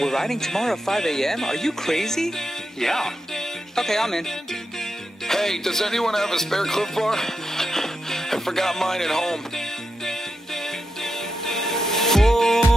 We're riding tomorrow at 5 a.m.? Are you crazy? Yeah. Okay, I'm in. Hey, does anyone have a spare Clif bar? I forgot mine at home. Worn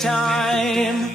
time.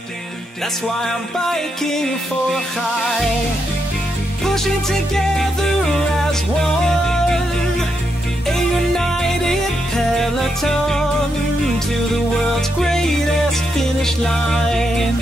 That's why I'm biking for Chai. Pushing together as one. A united peloton to the world's greatest finish line.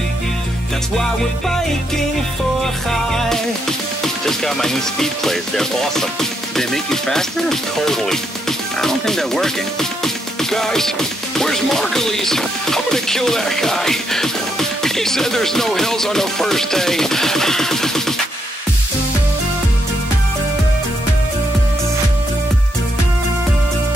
That's why we're biking for Chai. Just got my new speed plates. They're awesome. They make you faster? Totally. I don't think they're working. Guys, where's Margulies? I'm gonna kill that guy. He said there's no hills on the first day.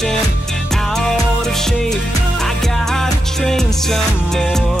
Perspiration. Out of shape, I gotta train some more.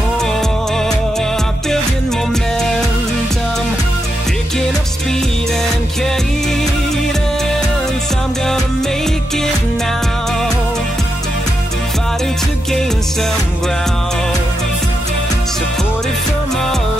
More, building momentum. Picking up speed and cadence. I'm gonna make it now. Fighting to gain some ground supported from all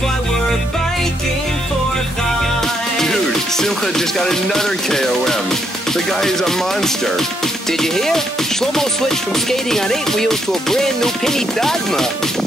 That's why we're biking for Chai. Dude, Simcha just got another KOM. The guy is a monster. Did you hear? Shlomo switched from skating on eight wheels to a brand new Penny Dogma.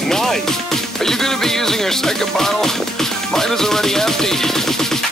Nice. Are you gonna be using your second bottle? Mine is already empty.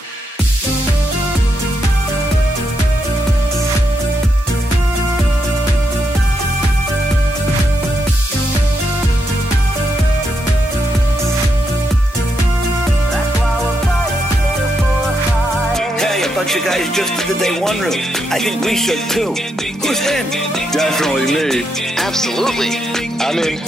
Bunch of guys just did the day one route. I think we should too. Who's in? Definitely me. Absolutely. I'm in.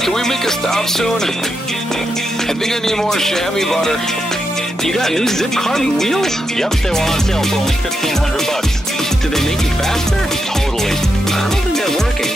Can we make a stop soon? I think I need more chamois butter. You got new Zipp carbon wheels? Yep, they were on sale for only fifteen hundred bucks. Do they make you faster? Totally. I don't think they're working.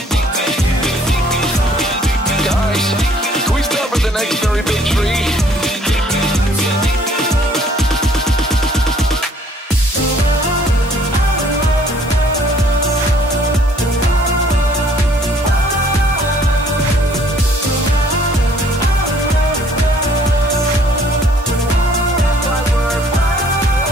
Guys, can we stop at the next very big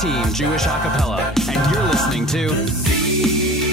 613 Jewish Acapella, and you're listening to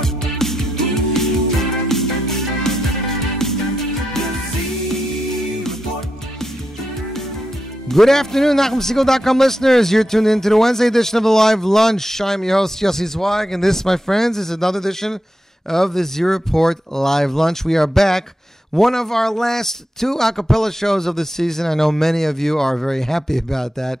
Good afternoon, NachumSegal.com listeners. You're tuned in to the Wednesday edition of the Live Lunch. I'm your host, Yossi Zweig, and this, my friends, is another edition of the Z Report Live Lunch. We are back. One of our last two a cappella shows of the season. I know many of you are very happy about that.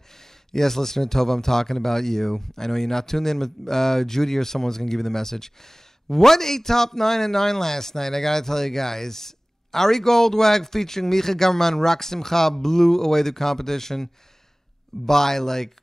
Yes, listener Tova, I'm talking about you. I know you're not tuned in, but uh, Judy or someone's going to give you the message. What a top nine and nine last night, I got to tell you guys. Ari Goldwag featuring Micha Gamerman Rock Simcha blew away the competition by like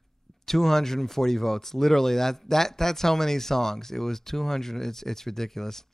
240 votes. Literally, that that that's how many songs. It was 200. It's it's ridiculous.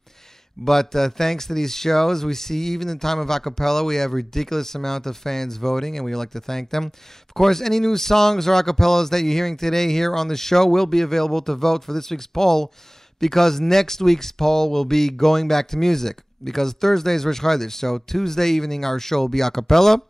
But uh, thanks to these shows, we see even in time of acapella, we have ridiculous amount of fans voting, and we like to thank them. Of course, any new songs or acapellas that you're hearing today here on the show will be available to vote for this week's poll, because next week's poll will be going back to music because Thursday is Rosh Chodesh. So Tuesday evening our show will be a cappella.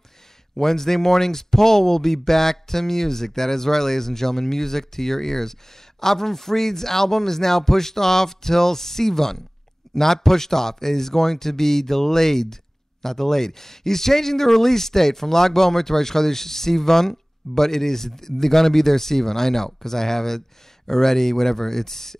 Wednesday morning's poll will be back to music. That is right, ladies and gentlemen, music to your ears. Avram Fried's album is now pushed off till Sivan. Not pushed off. It is going to be delayed. Not delayed. He's changing the release date from Lag BaOmer to Rosh Chodesh Sivan, but it is going to be their Sivan. I know because I have it already. Whatever. It's.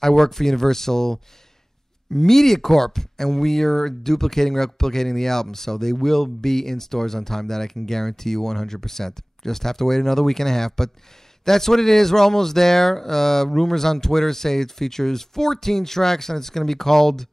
I work for Universal Media Corp, and we are duplicating, replicating the album. So they will be in stores on time. That I can guarantee you 100%. Just have to wait another week and a half. But that's what it is. We're almost there. Uh, rumors on Twitter say it features 14 tracks, and it's going to be called,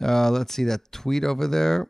uh, let's see that tweet over there.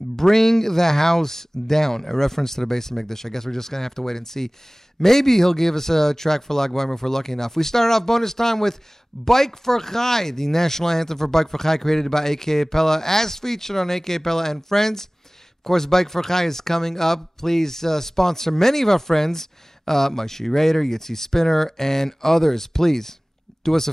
Bring the House Down, a reference to the Beis HaMikdash. I guess we're just going to have to wait and see. Maybe he'll give us a track for Lag BaOmer if we're lucky enough. We started off bonus time with Bike for Chai, the national anthem for Bike for Chai created by AK Pella, as featured on AK Pella and Friends. Of course, Bike for Chai is coming up. Please uh, sponsor many of our friends, uh, Maishi Raider, Yitzi Spinner, and others. Please do us a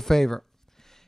favor.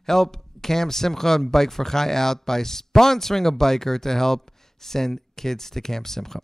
Help Camp Simcha and Bike for Chai out by sponsoring a biker to help send kids to Camp Simcha.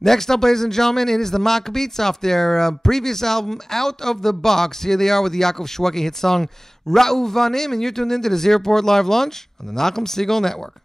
Next up, ladies and gentlemen, it is the Maccabeats off their uh, previous album, Out of the Box. Here they are with the Yaakov Shwekey hit song, Ra'uvanim, and you're tuned into the Z Report Live Lunch on the Nachum Segal Network.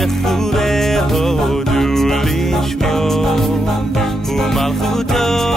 שבחורי הודו לשמו, ומלכותו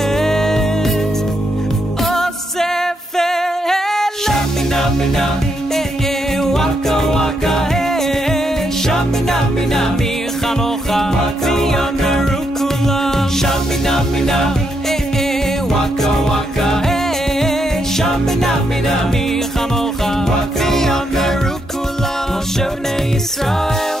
Vaida mi chamocha. Wafi ameru kulam. Shevnei Yisrael.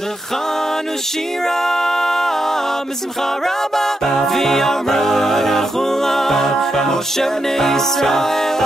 Lechanu shira. Mizmcha rabba. Bavi amru kulam. Shevnei Yisrael.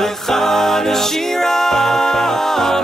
Lechanu shira.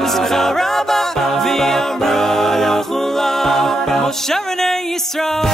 Mizmcha rabba. Bavi amru kulam. Shevnei Yisrael.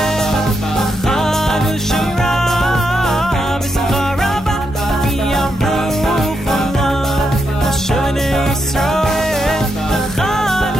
Lechanu shira. ישראל, אחת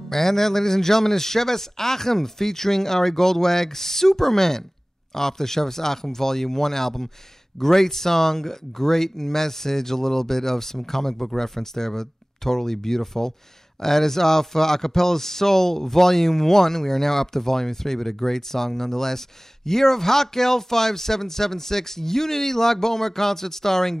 And that, ladies and gentlemen, is Sheves Achim featuring Ari Goldwag, Superman, off the Sheves Achim Volume 1 album. Great song, great message, a little bit of some comic book reference there, but totally beautiful. That is off uh, Acapella's Soul Volume 1. We are now up to Volume 3, but a great song nonetheless. Year of Hakel 5776, Unity Lag BaOmer concert starring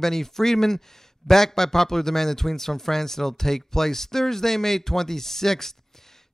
Benny Friedman. Backed by popular demand, the Twins from France. It'll take place Thursday, May 26th.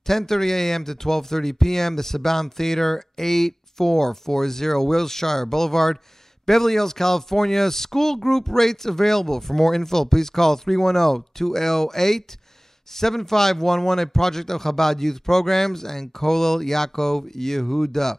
10:30 a.m. to 12:30 p.m. The Saban Theater, 8440 Wilshire Boulevard, Beverly Hills, California. School group rates available. For more info, please call 310-208-7511, a project of Chabad Youth Programs, and Kolel Yaakov Yehuda.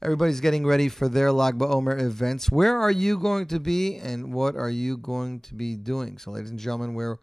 Everybody's getting ready for their Lag BaOmer events. Where are you going to be, and what are you going to be doing? So, ladies and gentlemen, we're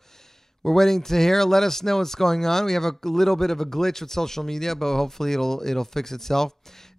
we're waiting to hear. Let us know what's going on. We have a little bit of a glitch with social media, but hopefully it'll it'll fix itself.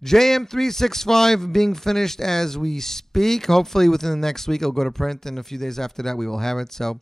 JM365 being finished as we speak. Hopefully within the next week it'll go to print, and a few days after that we will have it. So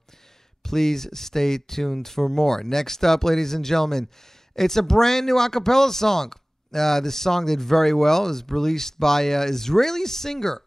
please stay tuned for more. Next up, ladies and gentlemen, it's a brand new acapella song. Uh, this song did very well. It was released by uh, Israeli singer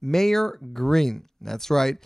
Meir Green. That's right.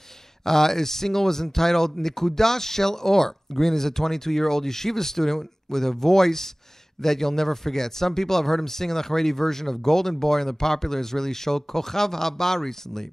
Uh, his single was entitled Nikuda Shel Or. Green is a 22 year old yeshiva student with a voice that you'll never forget. Some people have heard him sing in the Haredi version of Golden Boy in the popular Israeli show Kochav Haba recently.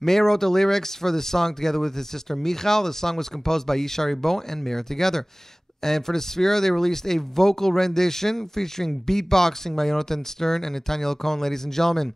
Meir wrote the lyrics for the song together with his sister Michal. The song was composed by Yishai Ribo and Meir together. And for the Sefira, they released a vocal rendition featuring beatboxing by Jonathan Stern and Nathaniel Cohen, ladies and gentlemen.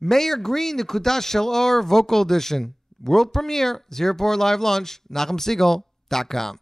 Meir Green, the Kudash Shel Or vocal edition world premiere, Z Report Live Lunch, NachumSegal.com.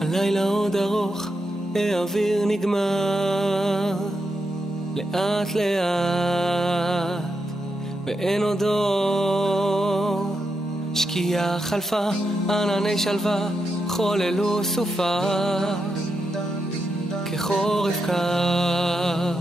הלילה עוד ארוך, האוויר נגמר. לאט לאט, ואין עוד אור. שקיעה חלפה, ענני שלווה, חוללו סופה. כחורף קר,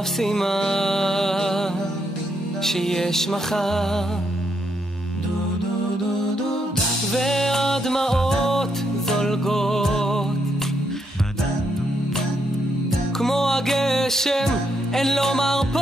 אף סימן שיש מחר. והדמעות זולגות כמו הגשם, אין לו מרפות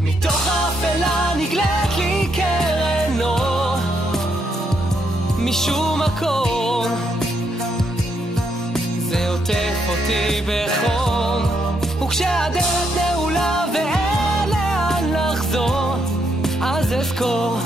מתוך האפלה נגלית לי קרן אור משום מקום אותי בחום וכשהדלת נעולה ואין לאן לחזור אז אזכור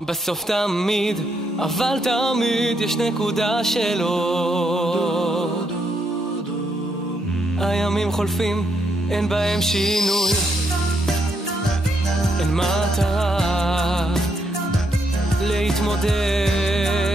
בסוף תמיד, אבל תמיד יש נקודה של אור. הימים חולפים, אין בהם שינוי. אין מטרה להתמודד.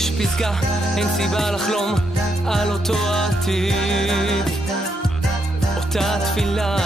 לכבוש פסגה, אין סיבה לחלום על אותו עתיד. אותה תפילה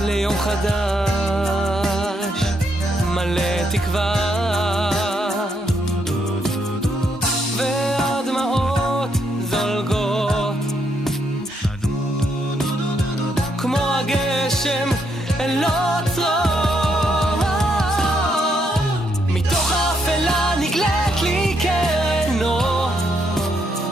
ליום חדש. מלא תקווה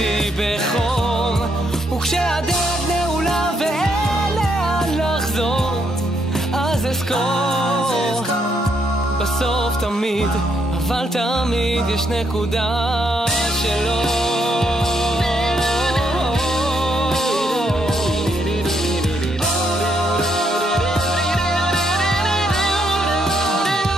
אותי בחום וכשהדלת נעולה ואין לאן לחזור אז אזכור בסוף תמיד אבל תמיד יש נקודה שלא.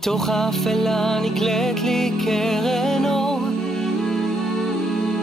מתוך האפלה נגלית לי קרן אור.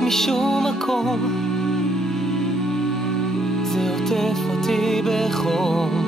משום מקום זה עוטף אותי בחום.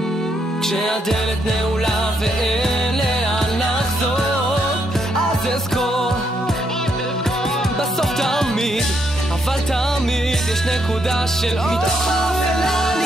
כשהדלת נעולה ואין לאן לחזור אז אזכור. בסוף תמיד אבל תמיד יש נקודה של מתוך האפלה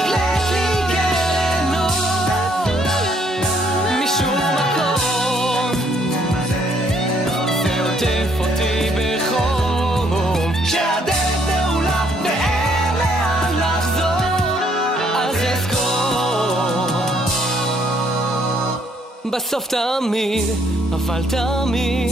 בסוף תמיד, אבל תמיד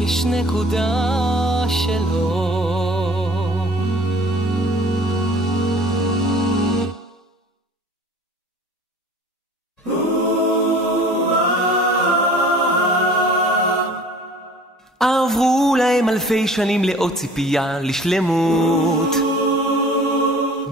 יש נקודה שלו עברו להם אלפי שנים לעוד ציפייה לשלמות.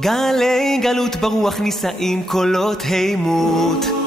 גלי גלות ברוח נישאים קולות הימות.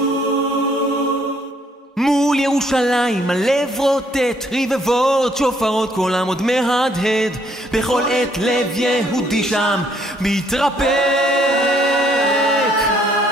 ירושלים הלב רוטט, רבבות שופרות קולם עוד מהדהד, בכל עת לב יהודי שם מתרפק.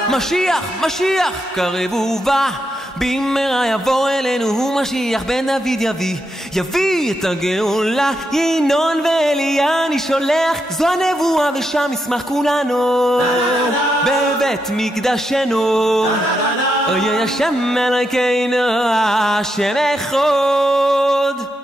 משיח, משיח, קרב ובא, במהרה יבוא אלינו, הוא משיח בן דוד יביא, יביא את הגאולה, ינון ואליה אני שולח, זו הנבואה ושם נשמח כולנו, בבית מקדשנו, אוי אוי השם אלוהינו, השם אחד.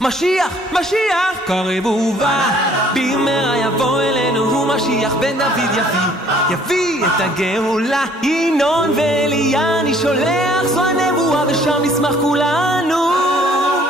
משיח, משיח, קרב ובא, במהרה יבוא אלינו, הוא משיח בן דוד יביא, יביא את הגאולה, ינון ואליה אני שולח, זו הנבואה ושם נשמח כולנו,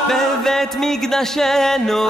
בבית מקדשנו,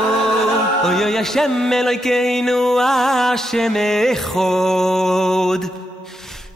אוי אוי השם אלוהינו, השם אחד.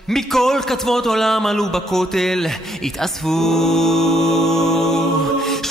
מכל קצוות עולם עלו בכותל, התאספו,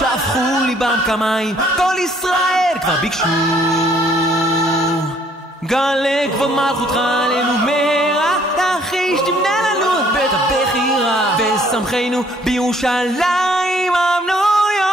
שפכו ליבם כמים, כל ישראל כבר ביקשו. גלה כבוד מלכותך עלינו מהרה, תחיש תבנה לנו את בית הבחירה, ושמחנו בירושלים הבנויה.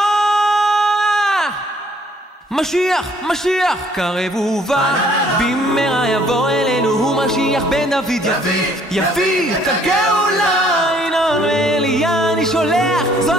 משיח, משיח, קרב ובא, במהרה יבוא אלינו, הוא משיח בן דוד יביא, יביא את הגאולה, ינון ואליה אני שולח, זו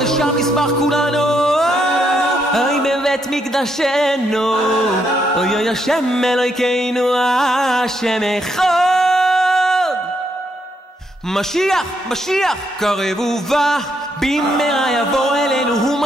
ושם נשמח כולנו. אוי בבית מקדשנו, אוי אוי השם אלוהינו, השם אחד. משיח, משיח, קרב ובא, במהרה יבוא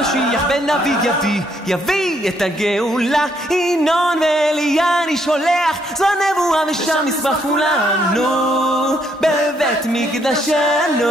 משיח בן דוד יביא, יביא את הגאולה, ינון ואליה אני שולח, זו הנבואה ושם נשמח כולנו, בבית מקדשנו,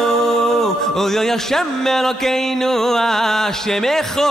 אוי אוי השם אלוקינו, השם אחד.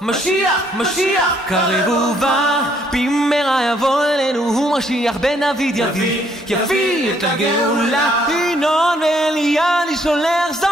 משיח, משיח, קרב ובא, במהרה יבוא אלינו, הוא משיח בן דוד יביא, יביא את הגאולה, ינון ואליה אני שולח, זו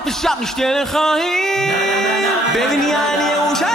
הנבואה ושם נשתה לחיים, בבניין ירושלים,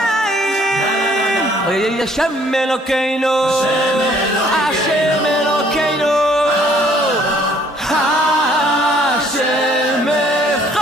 אוי אוי השם אלוקינו, השם אלוקינו, השם אחד.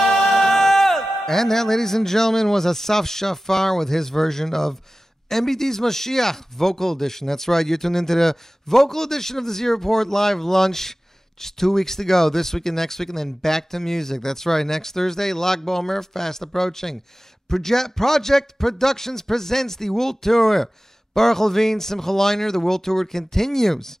And that, ladies and gentlemen, was Asaf Shafar with his version of MBD's Mashiach vocal edition. That's right, you're tuned into the vocal edition of the Z Report Live Lunch. Just two weeks to go. This week and next week, and then back to music. That's right. Next Thursday, Lag BaOmer, fast approaching. Project, Project Productions presents the World Tour. Baruch Levine, Simcha Leiner. The World Tour continues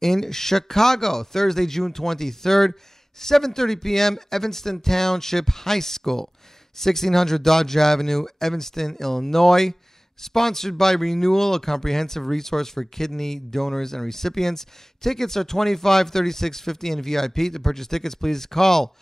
in Chicago, Thursday, June 23rd, 7:30 p.m. Evanston Township High School, 1600 Dodge Avenue, Evanston, Illinois. Sponsored by Renewal, a comprehensive resource for kidney donors and recipients. Tickets are 25 36 50 and VIP. To purchase tickets, please call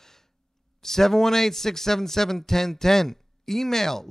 718 677 1010. Email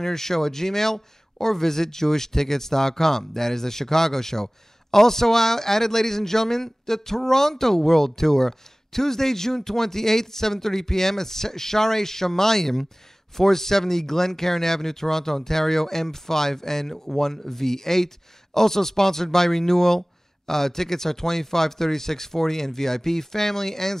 Show at Gmail or visit JewishTickets.com. That is the Chicago show. Also uh, added, ladies and gentlemen, the Toronto World Tour. Tuesday, June 28th, 7.30 p.m. at Shaarei Shomayim, 470 Glencairn Avenue, Toronto, Ontario, M5N1V8. Also sponsored by Renewal. Uh, tickets are 25 36 40 and VIP. Family and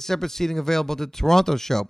separate seating available to Toronto show.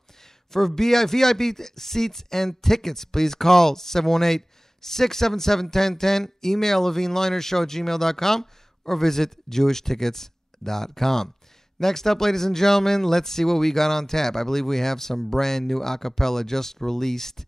For VIP seats and tickets, please call 718 677 1010. Email Levine Show at gmail.com or visit jewishtickets.com. Next up, ladies and gentlemen, let's see what we got on tap. I believe we have some brand new acapella just released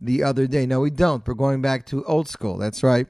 the other day. No, we don't. We're going back to old school. That's right.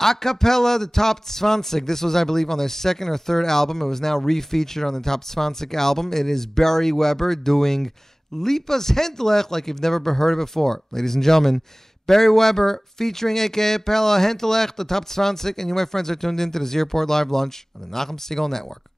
Acapella, the Top 20. This was, I believe, on their second or third album. It was now refeatured on the Top 20 album. It is Barry Weber doing Lipas Hentelech like you've never heard it before. Ladies and gentlemen, Barry Weber featuring aka Pella Hentelech, the Top 20, and you, my friends, are tuned into the Z Report Live Lunch on the Nachum Segal Network.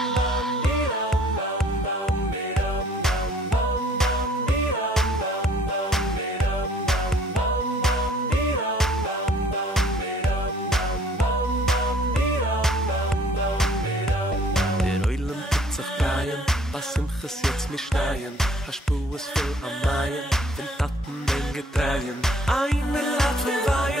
es jetzt mich steien, a spur es voll am Maien, den Tatten den Getreien. Einmal hat mir Weihen,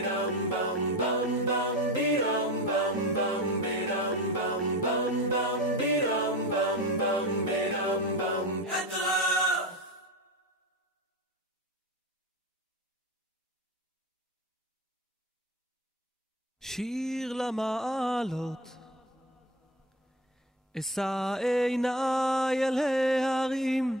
אשא עיניי אל ההרים,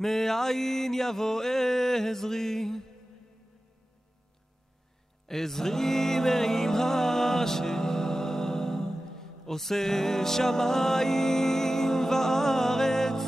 מאין יבוא עזרי. עזרי השם, עושה שמיים וארץ,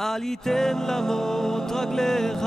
אל ייתן למות רגליך,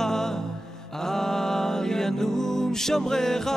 אל ינום שומרך.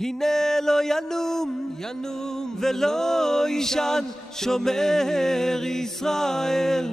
הנה לא ינום, ינום ולא יישן שומר ישראל.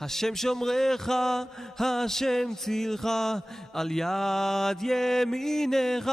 השם שומרך, השם צילך, על יד ימינך.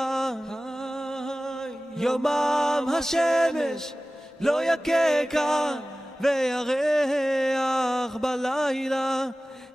יומם השמש לא יככה, וירח בלילה.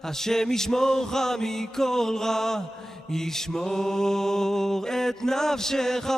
השם ישמורך מכל רע, ישמור את נפשך.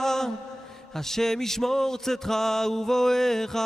השם ישמור צאתך ובואך,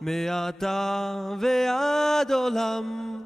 מעתה ועד עולם.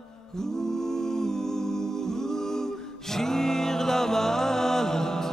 שיר למעלות,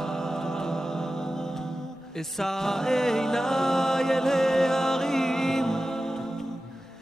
אשא עיניי אל ההרים,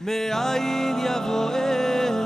מאין יבוא עזרי,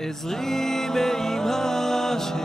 עזרי מעם השם,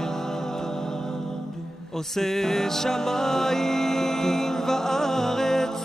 עושה שמיים וארץ,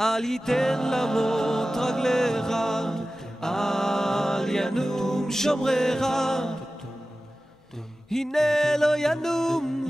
אל ייתן למות רגליך, אל ינום שומרך. הנה לא ינום,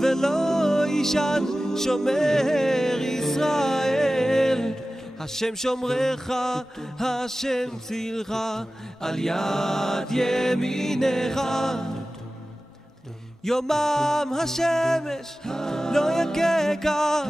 ולא יישן שומר ישראל. השם שומרך, השם צילך, על יד ימינך. יומם השמש לא יככה,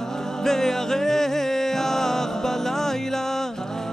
וירח בלילה.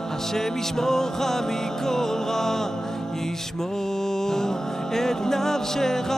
השם ישמורך מכל רע, ישמור את נפשך.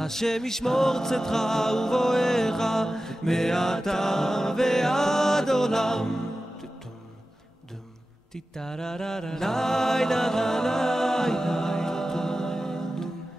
השם ישמור צאתך ובואך, מעתה ועד עולם. タララララライナナライ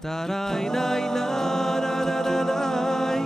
タライナイナラララライ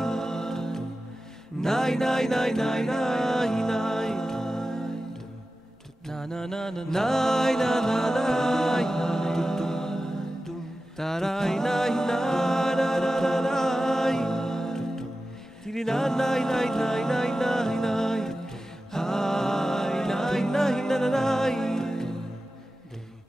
ナイナイナイナイナイナイナナナナナナイナナナイタライナイナラララライティリナナイナイナイナイナイナ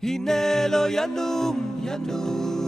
הנה לא ינום,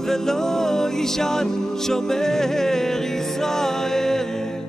ולא יישן שומר ישראל.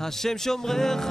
השם שומרך,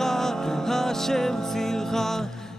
השם צילך,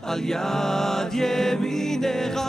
על יד ימינך.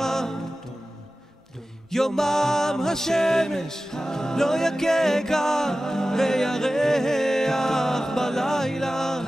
יומם השמש לא יככה, וירח בלילה.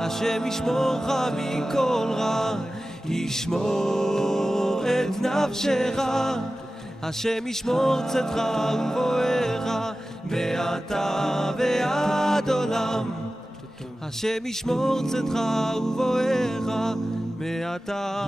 השם ישמורך מכל רע, ישמור את נפשך, השם ישמור צאתך ובואך, מעתה ועד עולם. השם ישמור צאתך ובואך, מעתה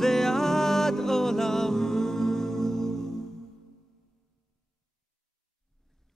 ועד עולם.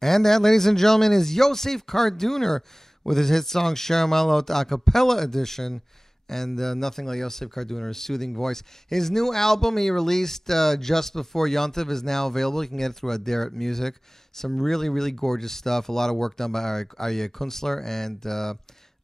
And that, ladies and gentlemen, is Yosef Karduner with his hit song Shir LaMaalot a cappella edition. And uh, nothing like Yosef Karduner's soothing voice. His new album he released uh, just before Yontiv is now available. You can get it through Aderet Music. Some really, really gorgeous stuff. A lot of work done by Aryeh Kunstler. And uh,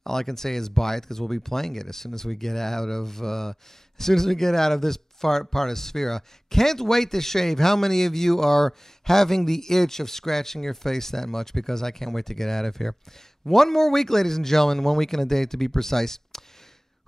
all I can say is buy it because we'll be playing it as soon as we get out of uh, as soon as we get out of this part, part of Sefira. Can't wait to shave. How many of you are having the itch of scratching your face that much? Because I can't wait to get out of here. One more week, ladies and gentlemen. One week and a day to be precise.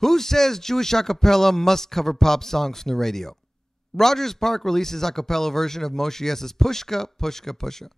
Who says Jewish acapella must cover pop songs from the radio? Rogers Park releases a cappella version of Moshe Yess's Pushka, Pushka, Pusha.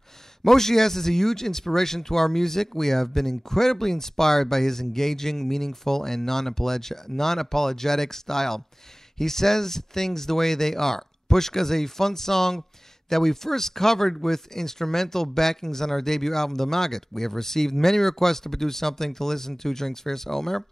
Moshe Yess is a huge inspiration to our music. We have been incredibly inspired by his engaging, meaningful, and non-apolog- non-apologetic style. He says things the way they are. Pushka is a fun song that we first covered with instrumental backings on our debut album, The Maggid. We have received many requests to produce something to listen to during Sefiras HaOmer.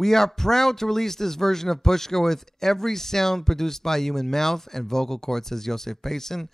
We are proud to release this version of Pushka with every sound produced by human mouth and vocal cords, says Yosef Payson.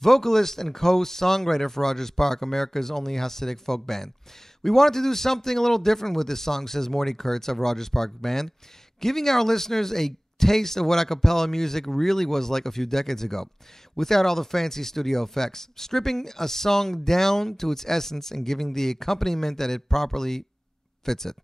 vocalist and co-songwriter for Rogers Park, America's only Hasidic folk band. We wanted to do something a little different with this song, says Morty Kurtz of Rogers Park Band, giving our listeners a taste of what a cappella music really was like a few decades ago, without all the fancy studio effects, stripping a song down to its essence and giving the accompaniment that it properly fits it.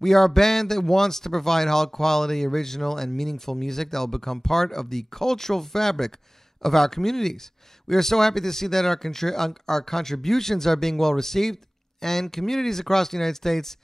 We are a band that wants to provide high quality, original, and meaningful music that will become part of the cultural fabric of our communities. We are so happy to see that our, contri- our contributions are being well received, and communities across the United States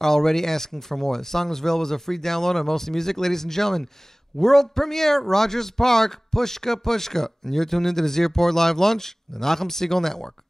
are already asking for more. The song was available as a free download on Mostly Music. Ladies and gentlemen, world premiere, Rogers Park, Pushka Pushka. And you're tuned into the Z Report Live Lunch, the Nachum Segal Network.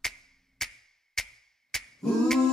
Put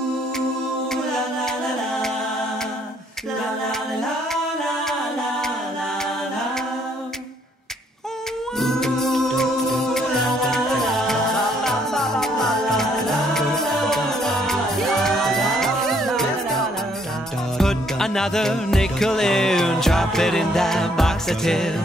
another nickel in, drop it in that box of tin.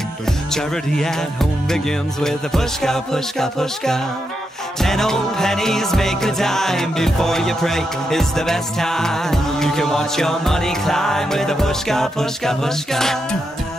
Charity at home begins with a pushka, pushka, pushka. Ten old pennies make a dime before you pray is the best time. You can watch your money climb with a pushka, pushka, pushka.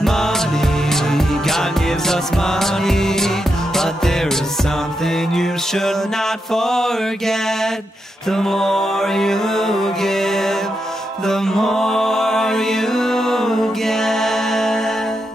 Money, God gives us money, but there is something you should not forget. The more you give, the more you get.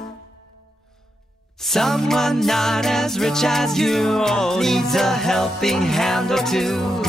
Someone not as rich as you needs a helping hand or two.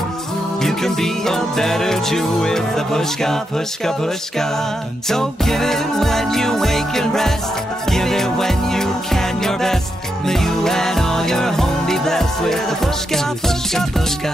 You can be a better Jew with the pushka, pushka, pushka. So give it when you wake and rest. Give it when you can your best. May you and all your home be blessed with the pushka, pushka, pushka.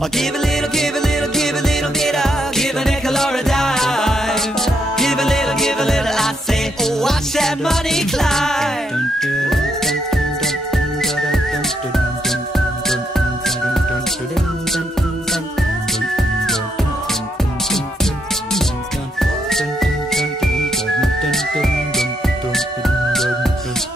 Or give a little, give a little, give a little bit of, give a nickel or a dime. Give a little, give a little, I say, oh, watch that money climb.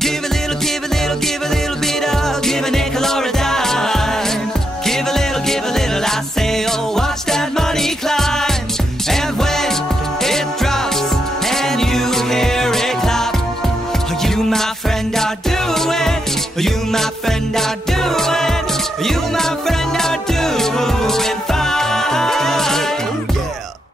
I'll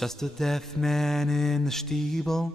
Just a deaf man in the steeple,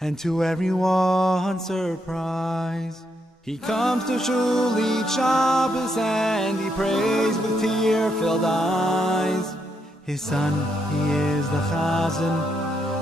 and to everyone's surprise, he comes to shul each Shabbos and he prays with tear-filled eyes. His son, he is the Chazan,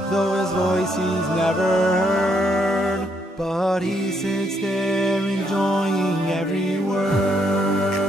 though his voice he's never heard, but he sits there enjoying every word.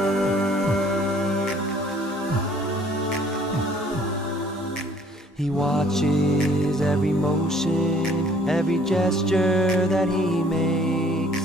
He watches every motion, every gesture that he makes,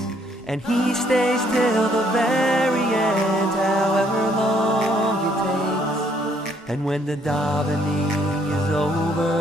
and he stays till the very end, however long it takes. And when the davening is over,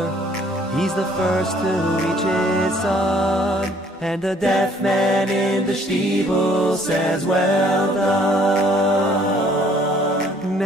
he's the first to reach his son, and the deaf man in the steeple says, "Well done."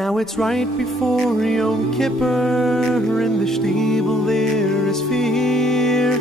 Now it's right before Yom Kippur. In the steeple there is fear.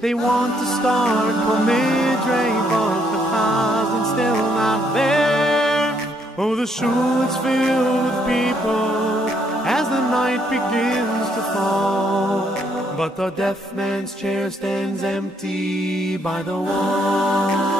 They want to start Kol Nidre, but the Chazan's still not there. Oh, the shul is filled with people as the night begins to fall. But the deaf man's chair stands empty by the wall.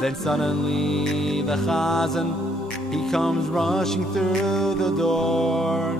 Then suddenly the Chazan, he comes rushing through the door.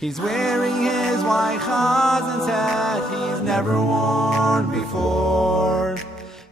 He's wearing his white Chazan's hat he's never worn before.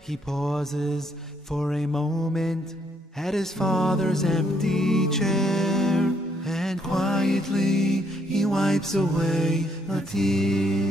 He pauses for a moment at his father's empty chair and and quietly he wipes away a tear.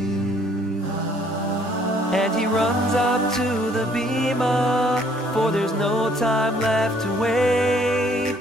And he runs up to the bima, for there's no time left to wait.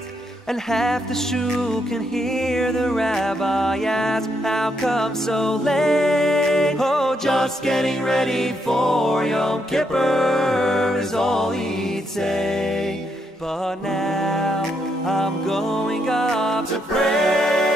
And half the shul can hear the rabbi ask, How come so late? Oh, just getting ready for Yom Kippur is all he'd say. But now I'm going up to And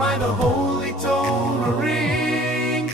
by the holy Torah ring.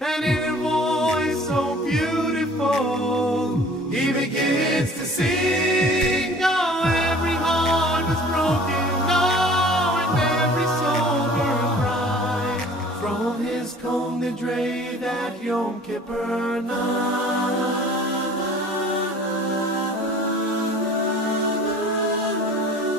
And in a voice so beautiful, he begins to sing. Oh, every heart was broken, oh, and every soul burned bright. From his Kol Nidre that Yom Kippur night.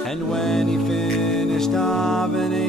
And when he finished davening,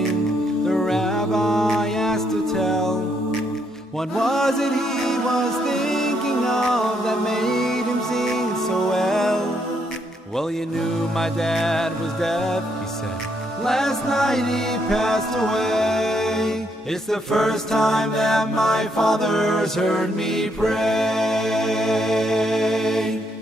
What was it he was thinking of that made him sing so well? Well, you knew my dad was deaf, he said. Last night he passed away. It's the first time that my father's heard me pray.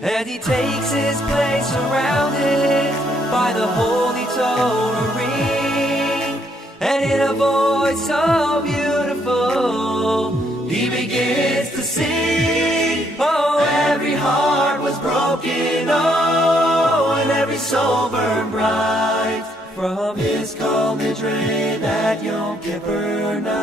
And he takes his place surrounded by the holy Torah ring. And in a voice so beautiful, he begins to sing. Oh, every heart was broken, oh, and every soul burned bright. From his Kol Nidre that Yom Kippur night.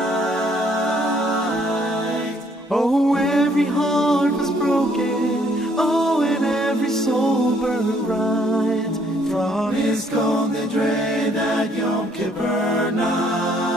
Oh, every heart was broken. Oh, and every soul burned bright. From his Kol Nidre that Yom Kippur night.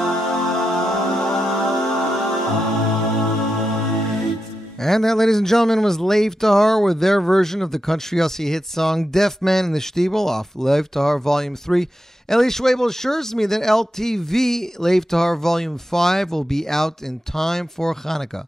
And that, ladies and gentlemen, was Lev Tahor with their version of the country Yossi hit song Deaf Man in the Stiebel off Lev Tahor Volume 3. Eli Schwabel assures me that LTV Leif Tahar Volume 5 will be out in time for Hanukkah.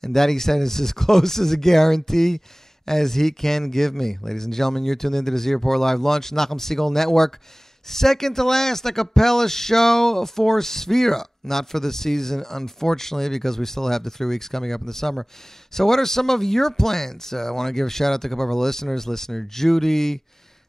And that, he said, is as close as a guarantee as he can give me. Ladies and gentlemen, you're tuned into the Z Report Live Lunch, Nachum Segal Network. Second to last a cappella show for Sefira. Not for the season, unfortunately, because we still have the three weeks coming up in the summer. So, what are some of your plans? Uh, I want to give a shout out to a couple of our listeners. Listener Judy,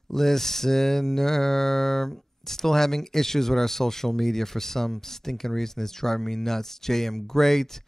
listener, still having issues with our social media for some stinking reason. It's driving me nuts. JM Great.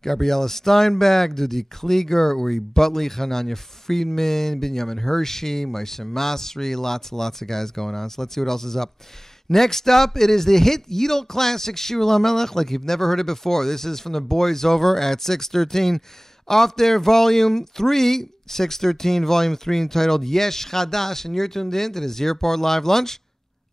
Gabriella Steinbach, Dudi Klieger, Uri Butley, Hananya Friedman, Benjamin Hershey, Moshe Masri, lots and lots of guys going on. So let's see what else is up. Next up, it is the hit Yidel classic Shir Lamelech, like you've never heard it before. This is from the boys over at 613 off their volume 3, 613 volume 3, entitled Yesh Chadash, and you're tuned in to the Z Report Live Lunch,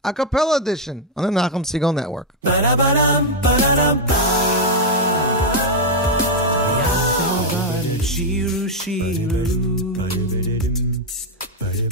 a cappella edition on the Nachum Segal Network. Shiru shiru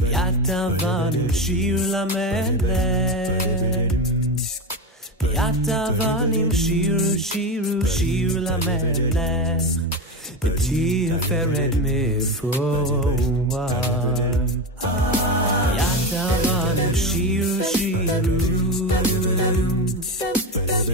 Yatavanim shiru lamelech Yatavanim shiru shiru shiru lamelech B'tiferet mifroar Yatavanim shiru shiru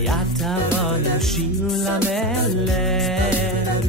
Yatavanim shiru lamelech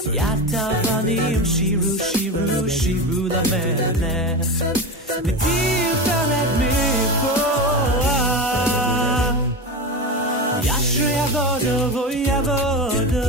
Yatavanim shiru shiru shiru lamelech B'tiferet mifroar Yashrei avodo voy avodo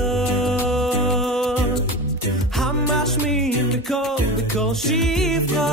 Hamashmim b'kol b'kol shifra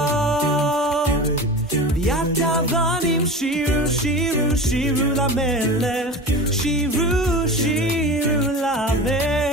Yatavanim shiru shiru shiru lamelech Shiru shiru lamelech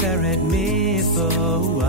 feret me for foam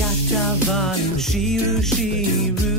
Yatavan shiru shiru.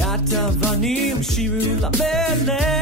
Yatavanim shiru la belle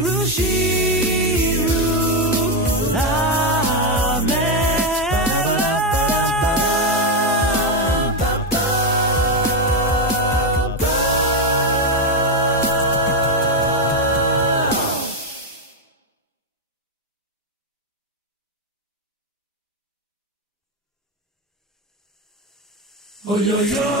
yo yo.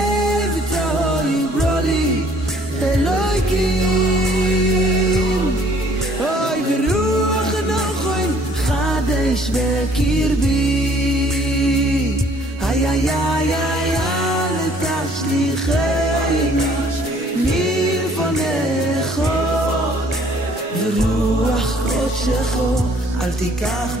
praticar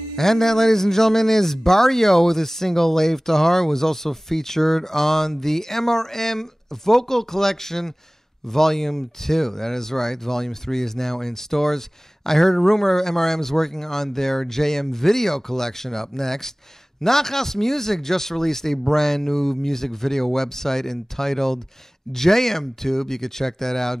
Barrio with his single Lave Tahar, was also featured on the MRM Vocal Collection Volume 2. That is right. Volume 3 is now in stores. I heard a rumor MRM is working on their JM Video Collection up next. Nachas Music just released a brand new music video website entitled JMTube. You could check that out,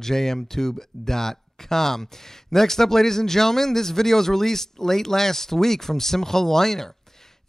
jmtube.com. Next up, ladies and gentlemen, this video was released late last week from Simcha Leiner.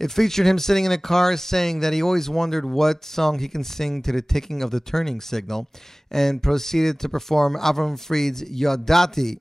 It featured him sitting in a car saying that he always wondered what song he can sing to the ticking of the turning signal and proceeded to perform Avram Fried's Yodati.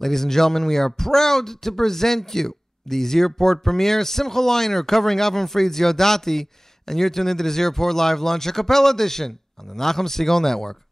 Ladies and gentlemen, we are proud to present you the Z Report premiere, Simcha Leiner covering Avram Fried's Yodati, and you're tuned into the Z Report Live Lunch a cappella edition on the Nachum Segal Network.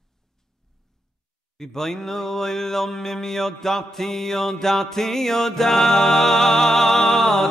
Yodati, yodati, yodati.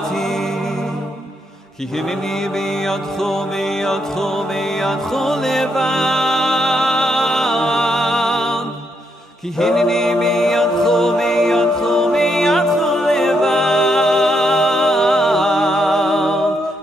Ki כי הנני בידך ובידך ובידך לבד. כי הנני בידך ובידך ובידך לבד.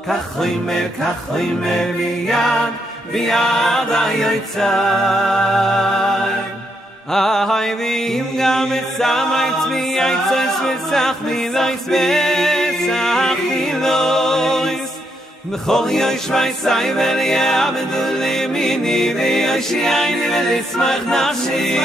כך חיימר, כך חיימר ביד, ביד היוצר. Ahai vi im gam et samay tsvi ay tsvi sakh mi vay tsvi sakh mi מכור יוי שווי וליה עבדו לי מיני ויוי שייני ולסמך נפשי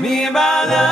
מי בעלה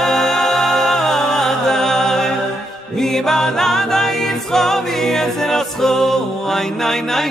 מי בעלה יצחו בי איזה נצחו אי נאי נאי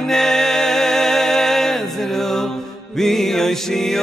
נזלו ויוי שיו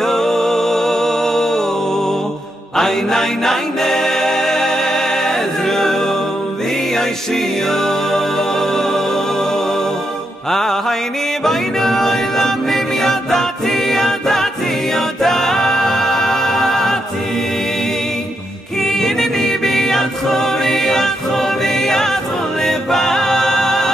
אי נאי נאי נזלו Ah, hi, ni, vay, ni, oi, lam, mi,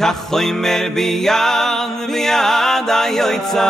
kach hoy mer bi yan bi ad ayitzer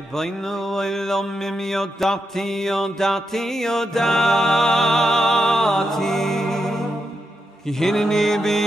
i vayno elom mim yo dati yo dati yo dati ki hin bi bi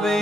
bi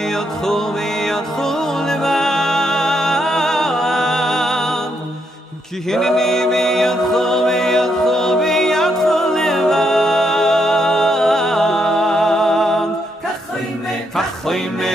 ki bi khoyme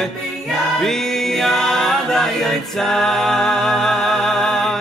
bi yad a yitza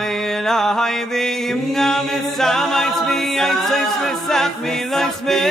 in im gam es samayts vi yitzes vesat mi loys mi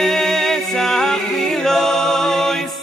sat mi loys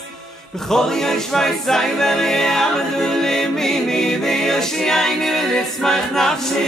bkhol yoy shvay zay ver yam du mi mi vi yoshi ay mi lesmach nafshi.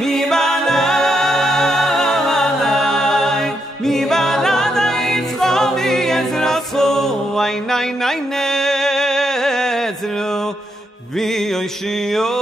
Mi banay ay nay nay nezru vi oy shio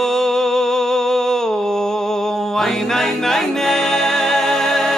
ay nay nay nezru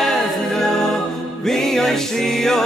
vi oy shio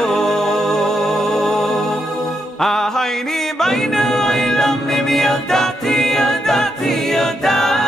ay ni bayna ay lam mi yadati yadati yadati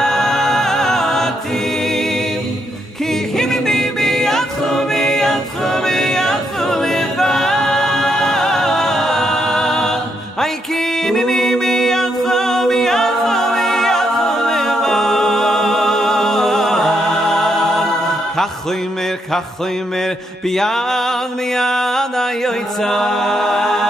levad Kachoymer kachoymer biyad biyad ayoytzai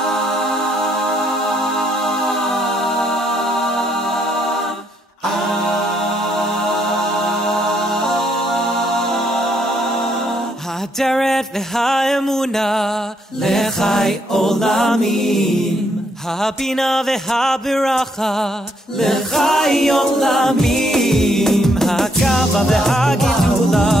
הדרת והאמונה לחי עולמים הבינה והברכה לחי עולמים. הגאווה והגידולה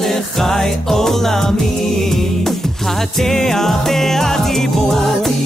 לחי עולמים. הדעה והדיבור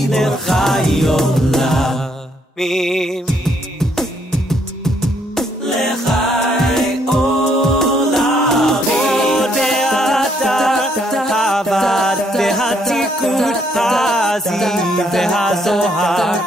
לחי עולמים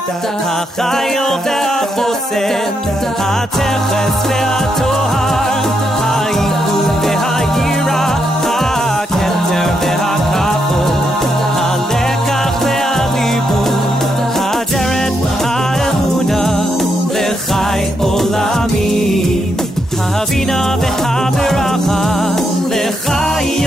והזוהר החיו והחוסן התכס והטוהר העיגון והיראה הכתר והכבוד הלקח והליבוד הדרת האמונה לחי עולמים הבינה והברכה לחי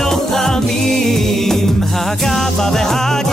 עולמים הגאווה והגידולה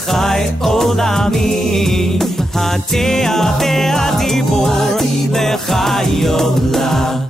לחי עולמים הדעה והדיבור לחי עולמים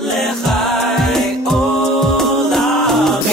לחי עולמים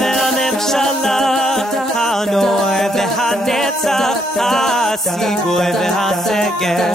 והממשלה הנוער והנצח הסיגוי והסגר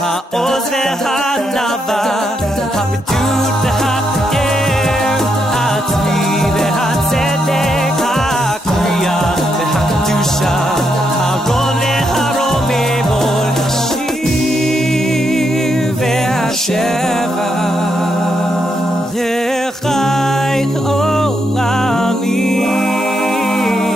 העוז והענווה הבידוד והפאר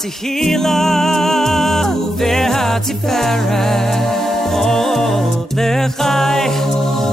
התהילה והתפארת או, לחי,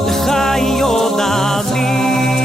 לחי עולמים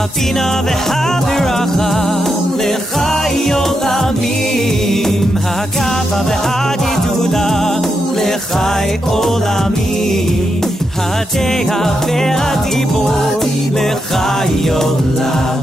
הבינה והברכה לחי עולמים הגאווה והגידולה לחי עולמים הדעה והדיבור לחי עולם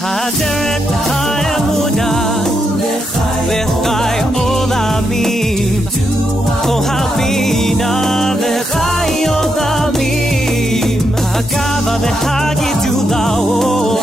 הדרך האמונה לחי עולמים או הבינה לחי עולמים הגאווה והגידולה או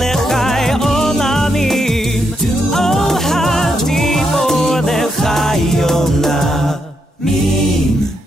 לחי עולמים או הדיבור לחי עולמים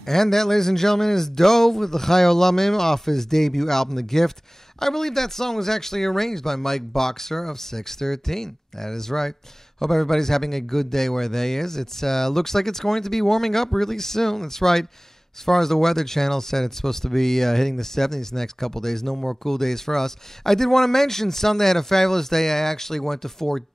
And that, ladies and gentlemen, is Dove with the Chayo Lamim off his debut album, The Gift. I believe that song was actually arranged by Mike Boxer of 613. That is right. Hope everybody's having a good day where they is. It's uh, looks like it's going to be warming up really soon. That's right. As far as the Weather Channel said, it's supposed to be uh, hitting the 70s the next couple days. No more cool days for us. I did want to mention Sunday had a fabulous day. I actually went to Fort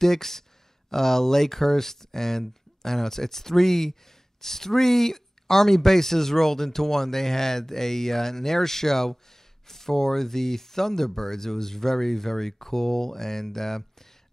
Dix, uh, Lakehurst, and I know it's it's three it's three army bases rolled into one. They had a uh, an air show for the Thunderbirds. It was very very cool, and uh,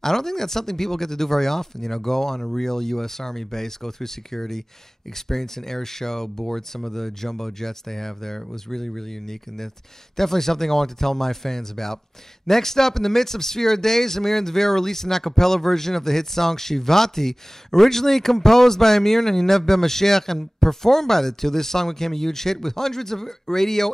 I don't think that's something people get to do very often. You know, go on a real U.S. Army base, go through security, experience an air show, board some of the jumbo jets they have there. It was really really unique, and that's definitely something I want to tell my fans about. Next up, in the midst of Sefira Days, Amir and Devere released an a version of the hit song Shivati, originally composed by Amir and Yinev Ben Mashiach and performed by the two. This song became a huge hit with hundreds of radio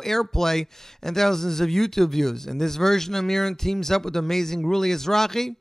airplay and thousands of YouTube views. In this version, Amir teams up with amazing Ruli Ezrahi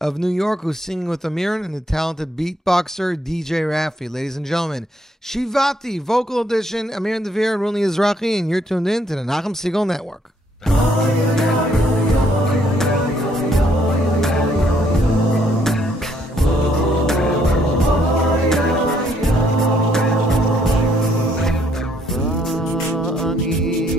of New York who's singing with Amirin and the talented beatboxer DJ Raffi. Ladies and gentlemen, Shivati, vocal edition, Amirin Devere and Runi Izrahi, and you're tuned in to the Nachum Segal Network.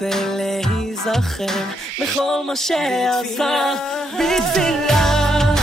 רוצה להיזכר בכל מה שעשה. בתפילה.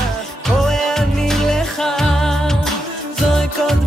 קורא אני לך זועקות עוד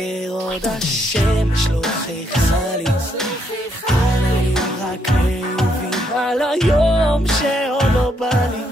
בבוקר עוד השמש לא חיכה לי, אני רק רעובים, על היום שעוד לא בא לי.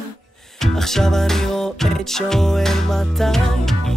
עכשיו אני רואה את שואל מתי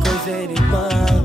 כל זה נגמר,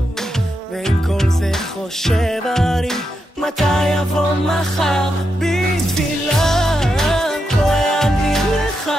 ועם כל זה חושב אני, מתי יבוא מחר? בתפילה, כה אני לך,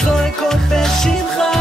זועק עוד בשמחה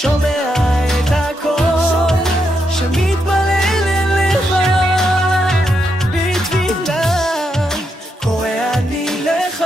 שומע את הקול שמתפלל אליך בתפילה קורא אני לך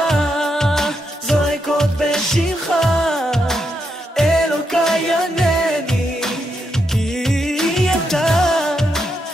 זועק עוד בשמך. אלוקיי ענני כי אתה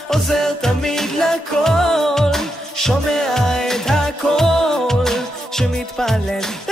עוזר תמיד לכל. שומע את הקול שמתפלל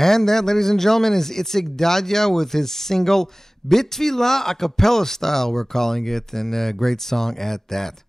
And that, ladies and gentlemen, is Itzik Dadya with his single Bitfila a cappella style, we're calling it, and a great song at that.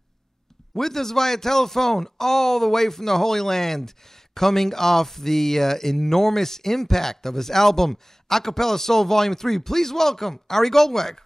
With us via telephone, all the way from the Holy Land, coming off the uh, enormous impact of his album Acapella Soul Volume 3, please welcome Ari Goldwag.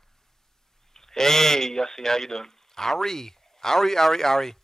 Hey, Yossi, how you doing? Ari, Ari, Ari, Ari.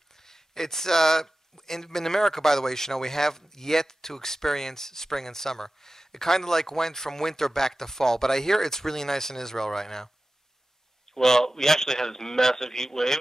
It's uh, in, in America, by the way, you know, we have yet to experience spring and summer. It kind of like went from winter back to fall, but I hear it's really nice in Israel right now. Well, we actually had this massive heat wave.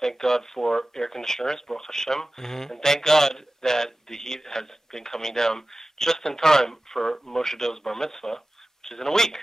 Thank God for air conditioners, Baruch Hashem. Mhm. And thank God that the heat has been coming down just in time for Moshe Dove's bar mitzvah, which is in a week.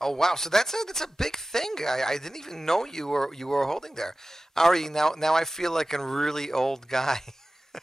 Oh wow! So that's a that's a big thing. I, I didn't even know you were you were holding there, Ari. Now now I feel like a really old guy.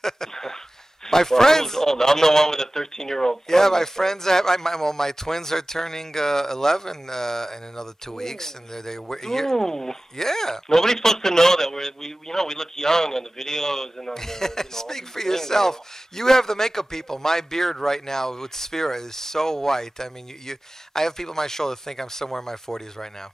my Well, friends, old? I'm the one with a 13 year old. yeah, my friends. Have, I, my well, my twins are turning uh, eleven uh, in another two weeks, and they're they Ooh. yeah. Nobody's supposed to know that we're we you know we look young on the videos and on the you know, Speak for yourself. You have the makeup people. My beard right now with Sefira is so white. I mean, you, you I have people on my shoulder think I'm somewhere in my 40s right now.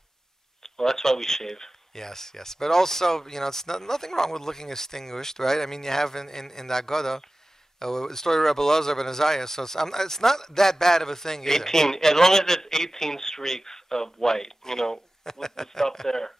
Well, that's why we shave. Yes, yes. But also, you know, it's not, nothing wrong with looking distinguished, right? I mean, you have in, in, in the Haggadah, uh, the story of Rebbe Lazar ben Azariah, so it's, I'm, it's not that bad of a thing either. 18, as long as it's 18 streaks of white, you know, stop there.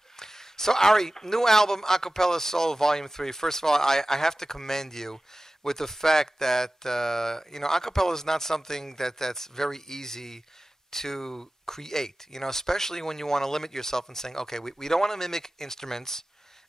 So, Ari, new album, Acapella Soul, Volume 3. First of all, I, I have to commend you with the fact that, uh, you know, acapella is not something that, that's very easy to create, you know, especially when you want to limit yourself and saying, okay, we, we don't want to mimic instruments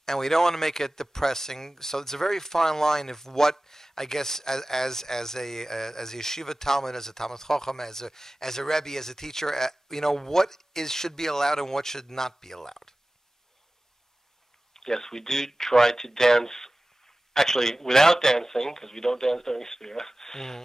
and we don't want to make it depressing. So it's a very fine line of what I guess as as, as a uh, as a yeshiva talmid, as a talmid chacham, as a as a rebbe, as a teacher, uh, you know, what is should be allowed and what should not be allowed. Yes, we do try to dance, actually without dancing, because we don't dance during Sefira,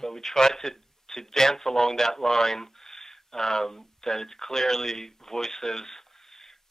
but we try to, to dance along that line um, that it's clearly voices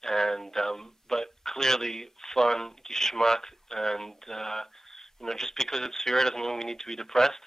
and um, but clearly fun, geschmack, and uh, you know just because it's Sefira doesn't mean we need to be depressed.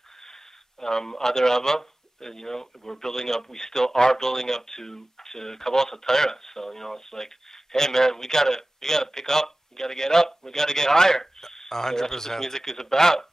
Um, Other Abba, uh, you know, we're building up. We still are building up to to Kabbalah Satira. So you know, it's like, hey man, we gotta we gotta pick up. We gotta get up. We gotta get higher. A So That's what music is about.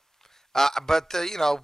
Uh, but uh, you know,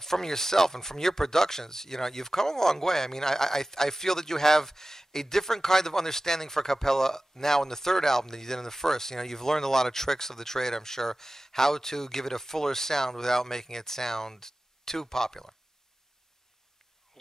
from yourself and from your productions, you know, you've come a long way. I mean, I, I I feel that you have a different kind of understanding for capella now in the third album than you did in the first. You know, you've learned a lot of tricks of the trade, I'm sure, how to give it a fuller sound without making it sound too popular.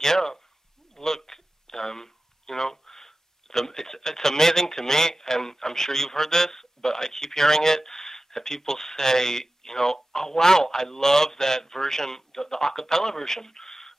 Yeah, look, um, you know, the, it's it's amazing to me, and I'm sure you've heard this, but I keep hearing it that people say, you know, oh wow, I love that version, the, the a cappella version,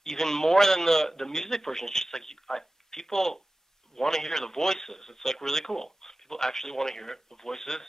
even more than the the music version. It's just like you, I, people want to hear the voices. It's like really cool. People actually want to hear the voices,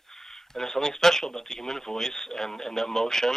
and there's something special about the human voice and and the emotion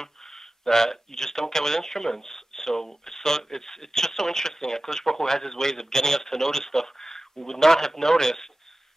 that you just don't get with instruments. So so it's it's just so interesting. Akash Baruch has his ways of getting us to notice stuff we would not have noticed,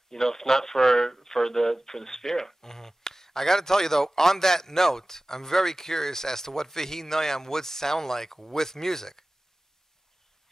you know, if not for for the for the Sefira. I got to tell you though, on that note, I'm very curious as to what Vihi Noyam would sound like with music.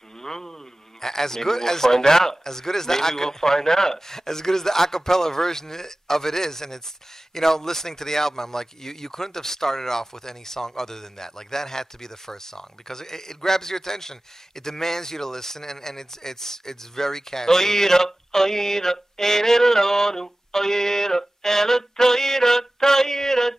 Mm. As Maybe good we'll as find out. as good as the Maybe aca- we'll find out. as good as the acapella version of it is, and it's you know listening to the album, I'm like you you couldn't have started off with any song other than that. Like that had to be the first song because it, it grabs your attention, it demands you to listen, and, and it's it's it's very catchy. Oira, oira, en el lonu, oira, ela toira, toira,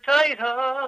toira.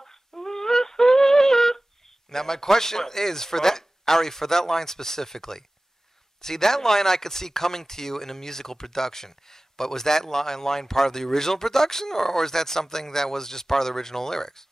Now my question is for that Ari for that line specifically. See that line I could see coming to you in a musical production, but was that line, line part of the original production, or, or is that something that was just part of the original lyrics?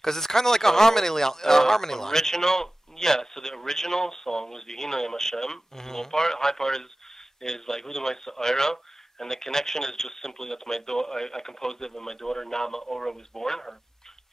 Because it's kind of like a So, harmony, li- a uh, harmony line. Original, yeah. So the original song was Vihina Yam Hashem. Mm-hmm. Low part, high part is is like Hudamai Sa'ira, and the connection is just simply that my daughter. I, I composed it when my daughter Nama Ora was born. Her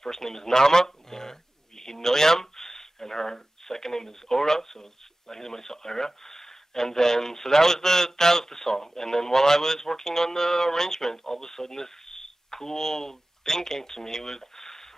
first name is Nama, Mm-hmm. Vihinoyam, and her second name is Ora. So it's like Hudamai Sa'ira. And then, so that was the that was the song. And then while I was working on the arrangement, all of a sudden this cool thing came to me with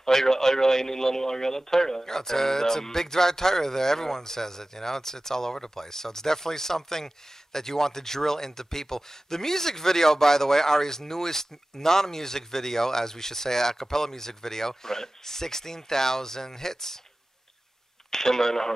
Ira Ira Einin Lanu Ira La Torah. Yeah, it's a, it's um, a big dry tire there. Everyone says it. You know, it's it's all over the place. So it's definitely something that you want to drill into people. The music video, by the way, Ari's newest non-music video, as we should say, a cappella music video, Right. sixteen thousand hits.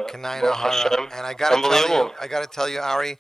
Kenai Nahara. And I gotta tell you. I gotta tell you, Ari,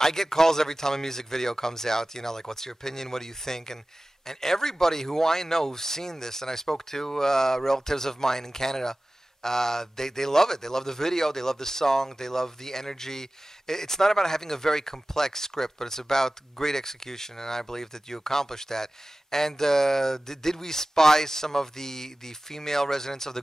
I get calls every time a music video comes out. You know, like, what's your opinion? What do you think? And and everybody who I know who's seen this, and I spoke to uh, relatives of mine in Canada. Uh, they they love it. They love the video. They love the song. They love the energy. It- It's not about having a very complex script, but it's about great execution, and I believe that you accomplished that. And uh, did, did we spy some of the, the female residents of the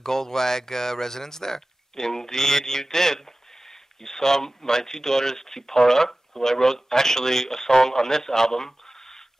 Goldwag uh, residents there? Indeed, you did. You saw my two daughters, Tzipora, who I wrote actually a song on this album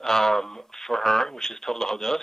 um, for her, which is Tov Lahodos.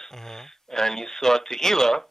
And you saw Tehila,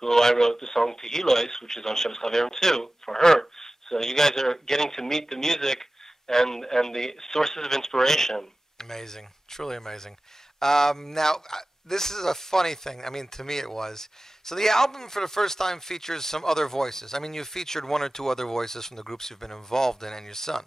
who I wrote the song Tehilos, which is on Shabbos Chaverim too, for her. So you guys are getting to meet the music and, and the sources of inspiration. Amazing, truly amazing. Um, now, this is a funny thing. I mean, to me, it was. So the album, for the first time, features some other voices. I mean, you've featured one or two other voices from the groups you've been involved in, and your son.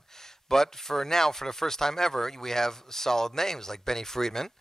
But for now, for the first time ever, we have solid names like Benny Friedman,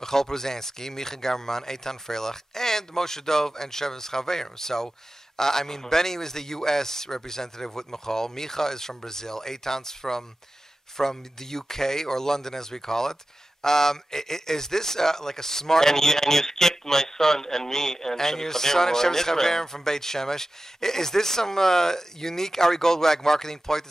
Michoel Pruzansky, Micha Gamerman, Eitan Freilich, and Moshe Dov and Sheves Chaverim. So, uh, I mean, Benny was the U.S. representative with Michal. Micha is from Brazil. Eitan's from from the UK or London, as we call it. Um, is this uh, like a smart? And you and you skipped my son and me and, and your son and Chaverim from Beit Shemesh. Is this some uh, unique Ari Goldwag marketing point to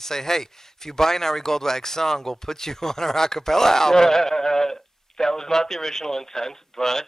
say, hey, if you buy an Ari Goldwag song, we'll put you on our a cappella album? Uh, that was not the original intent, but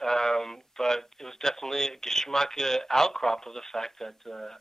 um, but it was definitely a geschmack uh, outcrop of the fact that uh,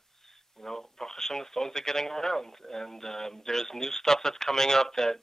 you know Baruch Hashem, the songs are getting around, and um, there's new stuff that's coming up that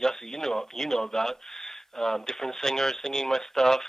Yossi you know you know about. Um, different singers singing my stuff,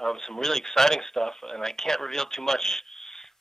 um, some really exciting stuff, and I can't reveal too much,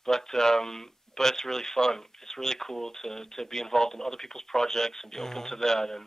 but um, but it's really fun. It's really cool to to be involved in other people's projects and be open to that and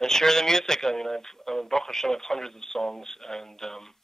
and share the music. I mean, I've uh, Baruch Hashem, I have hundreds of songs, and um,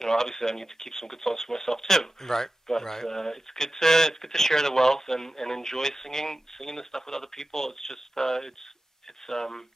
you know, obviously, I need to keep some good songs for myself too. Right. But right. uh, it's good to it's good to share the wealth and, and enjoy singing singing the stuff with other people. It's just uh, it's it's um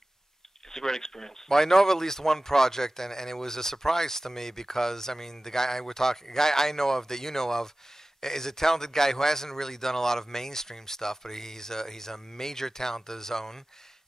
it's a great experience. Well, I know of at least one project, and, and it was a surprise to me because I mean, the guy I we're talking, guy I know of that you know of, is a talented guy who hasn't really done a lot of mainstream stuff, but he's a, he's a major talent of his own,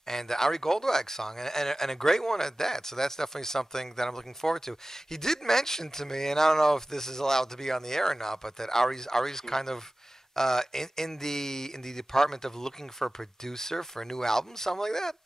and the Ari Goldwag song, and, and, a, and a great one at that. So that's definitely something that I'm looking forward to. He did mention to me, and I don't know if this is allowed to be on the air or not, but that Ari's Ari's kind of uh, in in the in the department of looking for a producer for a new album, something like that?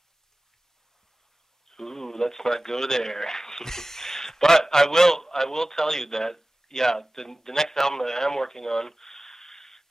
Ooh, let's not go there. but I will. I will tell you that. Yeah, the the next album that I am working on,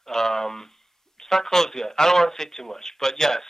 um, it's not closed yet. I don't want to say too much, but yes,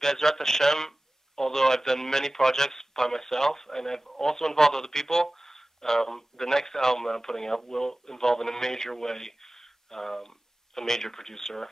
Bezrat Hashem. Although I've done many projects by myself and I've also involved other people, um, the next album that I'm putting out will involve in a major way um, a major producer,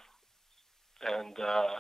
and uh,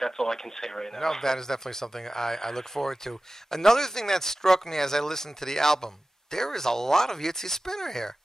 that's all I can say right now. No, that is definitely something I, I look forward to. Another thing that struck me as I listened to the album, there is a lot of Yitzi Spinner here.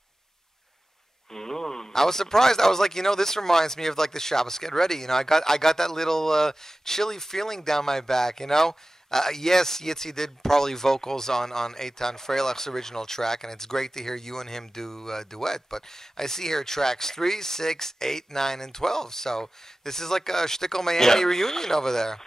Mm. I was surprised. I was like, you know, this reminds me of like the Shabbos Get Ready. You know, I got I got that little uh, chilly feeling down my back. You know, uh, yes, Yitzi did probably vocals on on Eitan Freilich's original track, and it's great to hear you and him do uh, duet. But I see here tracks three, six, eight, nine, and twelve. So this is like a Shtickle Miami Yeah. reunion over there.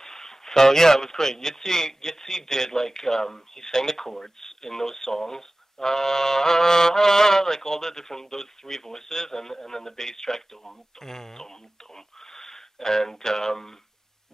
So yeah, it was great. Yitzi, Yitzi did like um, he sang the chords in those songs, uh, like all the different those three voices, and and then the bass track, dum dum dum dum, and um,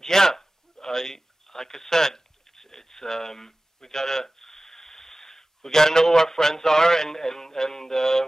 yeah, I like I said, it's, um, we gotta we gotta know who our friends are, and and and uh,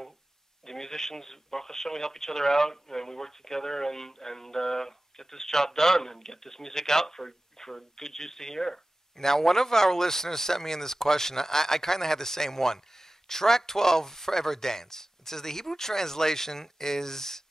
the musicians, Baruch Hashem, we help each other out, and we work together, and and uh, get this job done, and get this music out for for good Jews to hear. Now, one of our listeners sent me in this question. I, I kind of had the same one. Track 12, Forever Dance. It says the Hebrew translation is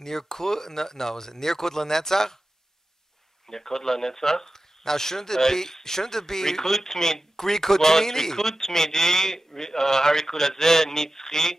Nirkud, no, no, is it Nirkud Lanetzach? Nekod Lanetzach. Now, shouldn't it Uh, be, shouldn't it be Rikud Tmid. Rikud well, Tmidi? it's Rikud Tmidi, ri- uh, Harikud Hazeh, Nitzchi.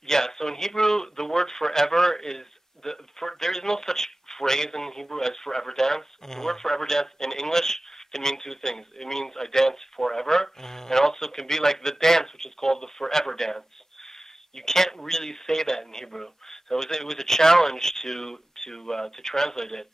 Yeah, so in Hebrew, the word forever is, the, for, there is no such phrase in Hebrew as forever dance. The word forever dance in English can mean two things. It means I dance forever, and also can be like the dance, which is called the forever dance. You can't really say that in Hebrew. So it was, it was a challenge to to uh, to translate it.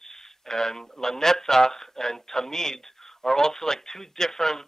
And lanetzach and tamid are also like two different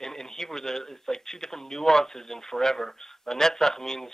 in, in Hebrew. There, it's like two different nuances in forever. Lanetzach means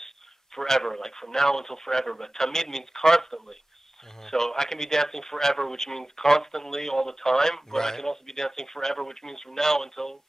forever, like from now until forever, but tamid means constantly. Mm-hmm. So I can be dancing forever, which means constantly all the time, but I can also be dancing forever, which means from now until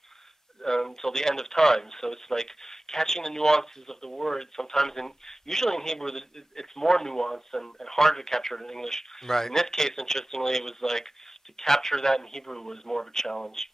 until the end of time. So it's like catching the nuances of the word. Sometimes, in usually in Hebrew, it's more nuanced and, and harder to capture it in English. Right. In this case, interestingly, it was like to capture that in Hebrew was more of a challenge.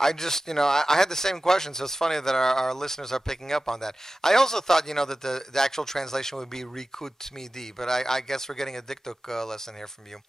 I just, you know, I, I had the same question, so it's funny that our, our listeners are picking up on that. I also thought, you know, that the, the actual translation would be Rikut Tmidi, but I, I guess we're getting a dikduk uh, lesson here from you.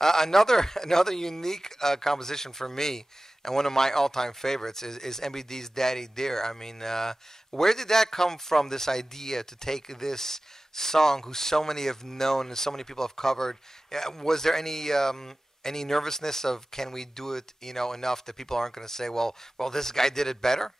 Uh, another another unique uh, composition for me, and one of my all-time favorites, is, is MBD's Daddy Dear. I mean, uh, where did that come from, this idea to take this song, who so many have known and so many people have covered? Uh, was there any... Um, any nervousness of can we do it you know enough that people aren't going to say well well this guy did it better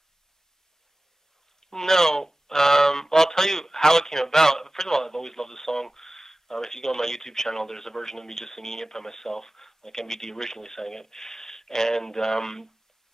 No. Um, well, I'll tell you how it came about. First of all, I've always loved the song. Um, if you go on my YouTube channel, there's a version of me just singing it by myself, like MBD originally sang it. And um,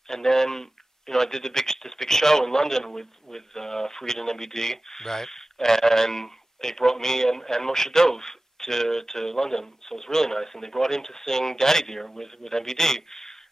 and then you know I did the big this big show in London with with uh, Fried and MBD, right and they brought me and, and Moshe Dove to to London. So it was really nice, and they brought him to sing Daddy Dear with with MBD.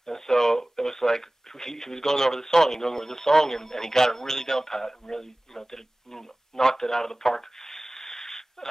And so it was like he, he was going over the song, and going over the song, and, and he got it really down pat, and really, you know, did it, you know, knocked it out of the park.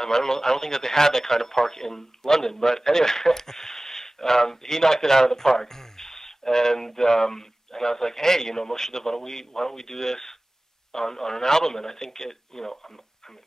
Um, I don't know, I don't think that they had that kind of park in London, but anyway, um, he knocked it out of the park. And um, and I was like, hey, you know, Moshe, Dov, why don't we why don't we do this on on an album? And I think it, you know, I'm, I mean,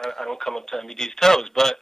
I, I don't come up to MBD's toes, but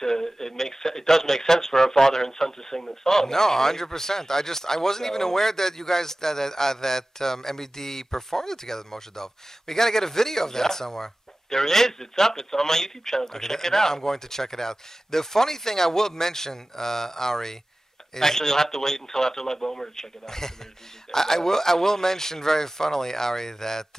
to it makes it does make sense for a father and son to sing this song. no 100% i just i wasn't even aware that you guys that that, uh, that um, mbd performed it together with moshe dove we got to get a video of that Yeah. somewhere There is. It's up. It's on my YouTube channel. Go check it out. i'm going to check it out the funny thing i will mention uh, ari is Actually, you'll have to wait until after Bomer to check it out. So there's music there. I, I will. I will mention very funnily, Ari, that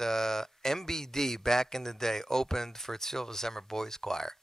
uh, MBD back in the day opened for Silver Zimmer Boys Choir.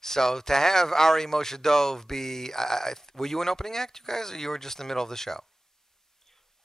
So to have Ari Moshe Dove be, I, I, were you an opening act, you guys, or you were just in the middle of the show?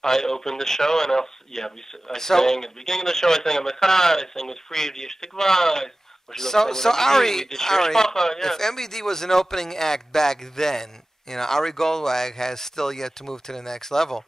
I opened the show, and I'll, yeah, we, I So- sang at the beginning of the show. I sang Amachai. I sang with Fried Yesh Tikva. Moshe Dov So, so Ari, we did Shir Ari, Shvacha, yeah. if MBD was an opening act back then, you know, Ari Goldwag has still yet to move to the next level.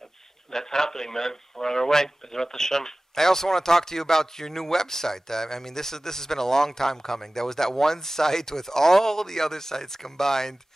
That's that's happening, man. We're on our way. Bezrat Hashem. I also want to talk to you about your new website. I mean, this is this has been a long time coming. There was that one site with all the other sites combined,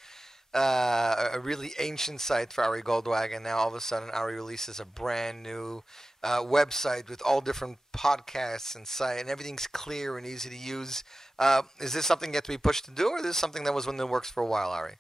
uh, a really ancient site for Ari Goldwag, and now all of a sudden Ari releases a brand new uh, website with all different podcasts and site, and everything's clear and easy to use. Uh, is this something yet to be pushed to do, or is this something that was in the works for a while, Ari?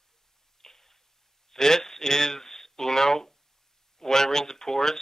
This is, you know, when it rains, it pours,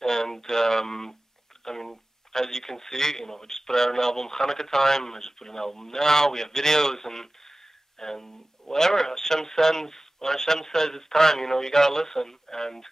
and um, I mean, as you can see, you know, we just put out an album Hanukkah time. I just put an album now. We have videos and and whatever Hashem sends. When Hashem says it's time, you know, you gotta listen. And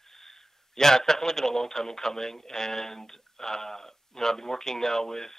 yeah, it's definitely been a long time in coming. And uh, you know, I've been working now with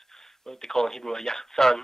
what they call in Hebrew a yachtzan,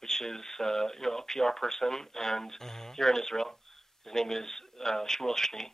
which is uh, you know a PR person, and here in Israel, his name is uh, Shmuel Shni,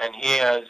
and he has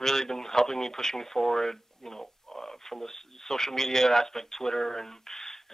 really been helping me, pushing me forward. You know, uh, from the social media aspect, Twitter and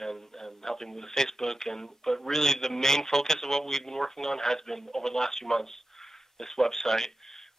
and and helping me with Facebook, and but really the main focus of what we've been working on has been over the last few months this website.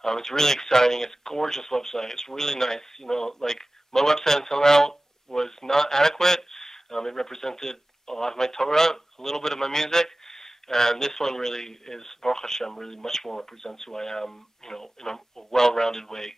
Um, it's really exciting. It's a gorgeous website. It's really nice. You know, like my website until now was not adequate. Um, it represented a lot of my Torah, a little bit of my music, and this one really is Baruch Hashem. Really, much more represents who I am. You know, in a well-rounded way,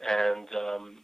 and um,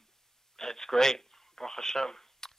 it's great. Baruch Hashem.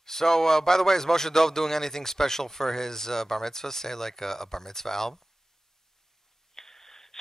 So, uh, by the way, is Moshe Dov doing anything special for his uh, bar mitzvah? Say, like a, a bar mitzvah album?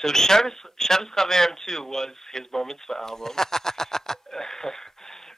So Shabbos, Shabbos Chaverim too was his bar mitzvah album.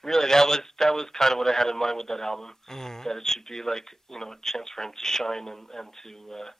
really, that was that was kind of what I had in mind with that album. Mhm. That it should be like you know a chance for him to shine and and to uh,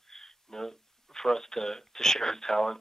you know for us to to share his talent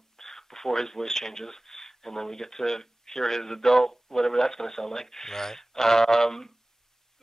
before his voice changes, and then we get to hear his adult whatever that's going to sound like. Right. Um,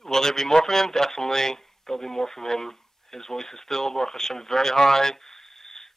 will there be more from him? Definitely, there'll be more from him. His voice is still Baruch Hashem very high,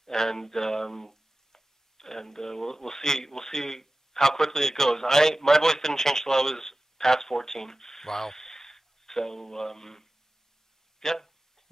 and um, and uh, we'll we'll see we'll see how quickly it goes. I my voice didn't change till I was past fourteen, Wow. so um, yeah.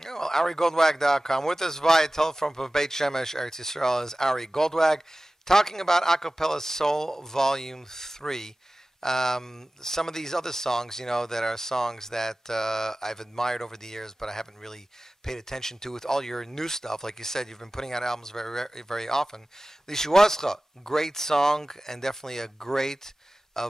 Yeah, well, AriGoldwag.com. With us via telephone from Beit Shemesh, Eretz Yisrael, is Ari Goldwag, talking about Acapella Soul Volume 3. Um, some of these other songs, you know, that are songs that uh, I've admired over the years, but I haven't really paid attention to with all your new stuff. Like you said, you've been putting out albums very, very, very often. Lishuascha, great song, and definitely a great uh,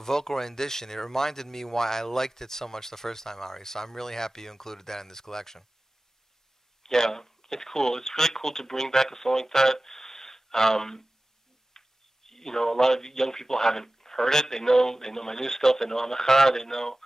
vocal rendition. It reminded me why I liked it so much the first time, Ari. So I'm really happy you included that in this collection. Yeah, it's cool. It's really cool to bring back a song like that. Um, you know, a lot of young people haven't heard it. They know they know my new stuff. They know Amacha. They know,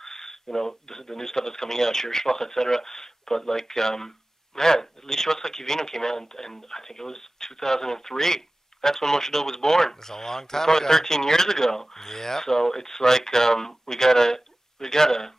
you know, the, the new stuff that's coming out, Shir Shvach, etc. But like, um, man, Lishvach Kivino came out, and, and I think it was 2003. That's when Moshe Dov was born. It was a long It was time probably ago. 13 years ago. Yeah. So it's like um, we gotta we gotta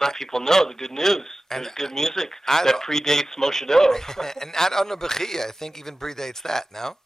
let people know the good news. There's good music that predates Moshe Dov. and Ad Anna Bechia, I think, even predates that, no?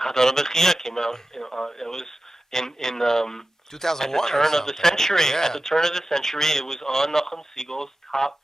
Adon Bechia came out. You know, uh, it was in in um, at 2001 the or turn of the century. Yeah. At the turn of the century, it was on Nachum Segal's top.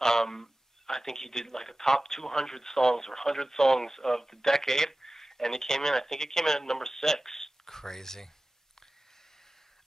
Um, I think he did like a top 200 songs or 100 songs of the decade, and it came in. I think it came in at number six. Crazy.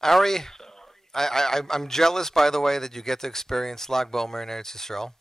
Ari, I, I, I- I'm jealous, by the way, that you get to experience Lag BaOmer in Eretz Yisrael.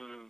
Hmm.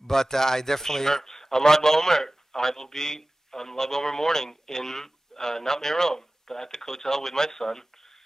But uh, I definitely. Sure. On Lag BaOmer, I will be on Lag BaOmer morning in uh, not Meron, but at the hotel with my son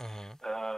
Mm-hmm. uh,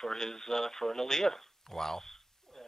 for his uh, for an Aliyah. Wow.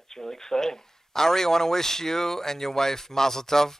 It's really exciting. Ari, I want to wish you and your wife Mazel Tov.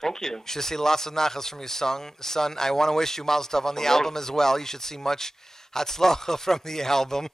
Thank you. You should see lots of nachas from your son. Son, I want to wish you Mazel Tov on the Amen. album as well. You should see much Hatzlacha from the album.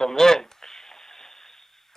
Amen.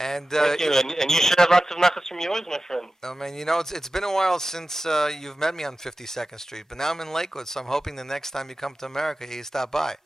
And uh, Thank you, and, and you should have lots of nachas from yours, my friend. I mean, you know, it's it's been a while since uh, you've met me on 52nd Street, but now I'm in Lakewood, so I'm hoping the next time you come to America, you stop by.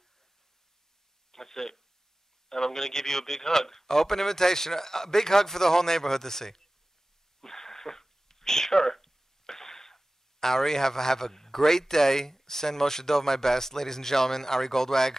That's it. And I'm going to give you a big hug. Open invitation, a big hug for the whole neighborhood to see. Sure. Ari, have have a great day. Send Moshe Dov my best, ladies and gentlemen. Ari Goldwag.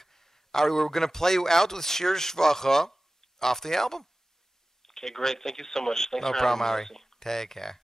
Ari, we're going to play you out with Shir Shvacha off the album. Okay, great. Thank you so much. Thanks no problem, Ari. Take care.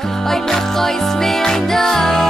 Hoy me estoy mirando.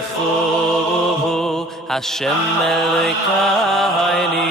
zechuhu Hashem elikaini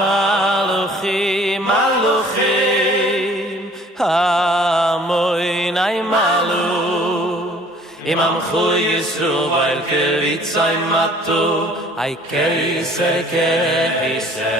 Maluchim, maluchim Amoinai malu Im amchu yisru vayl kevitzay matu Ay keise, keise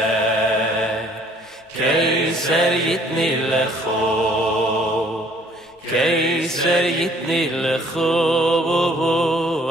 Keiser yitni lechuhu קייסר יתני לחובו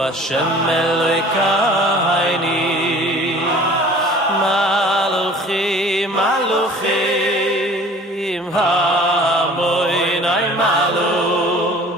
השם אלוהיך הייני מלוכים מלוכים המוינאי מלו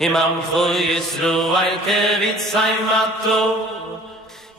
אם עמכו יסרו על כביצי מתו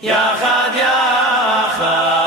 יחד יחד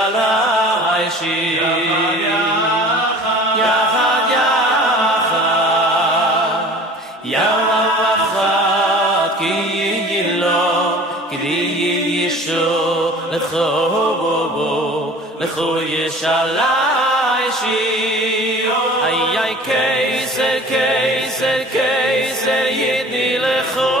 לכו ישאלי שיר איי איי קייסר קייסר קייסר ידני לכו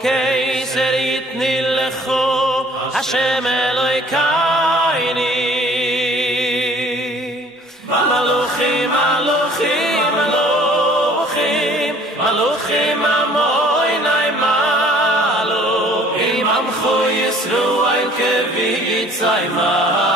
קייסר יתני לכו השם אלוהי קייני I'm a.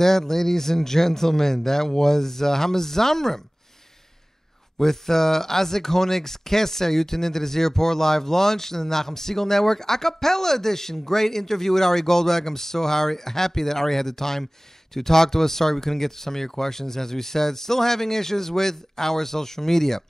that, ladies and gentlemen, that was uh, Hamazamrim with uh, Isaac Honig's Keser. You tuned into the Zero Live launch in the Nachum Segal Network a cappella edition. Great interview with Ari Goldberg. I'm so happy that Ari had the time to talk to us. Sorry we couldn't get to some of your questions. As we said, still having issues with our social media.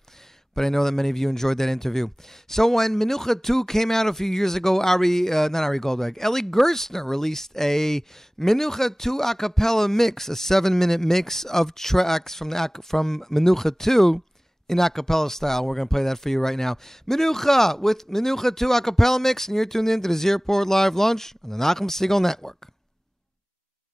But I know that many of you enjoyed that interview. So when Menucha 2 came out a few years ago, Ari, uh, not Ari Goldberg, Eli Gerstner released a Menucha 2 a cappella mix, a seven minute mix of tracks from the from Menucha 2 in a cappella style. We're going to play that for you right now. Menucha with Menucha 2 a cappella mix, and you're tuned in to the Z Report Live Lunch on the Nachum Segal Network.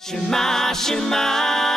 Shema, Shema,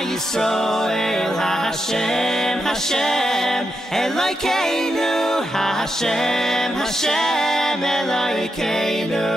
Yisrael, Hashem, Hashem, Elokeinu, Hashem, Hashem, Elokeinu,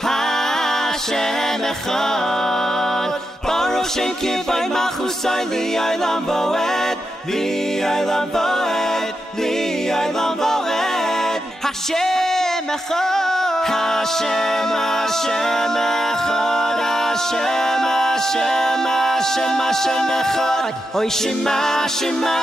Hashem Echad, Baruch Shem Kivay Machusai, Li'aylam Voed, Li'aylam Voed, Li'aylam Voed, Hashem Echad, Hashem, Hashem Echad, Hashem, Hashem, Hashem, Hashem Echad, Oy Shema, Shema,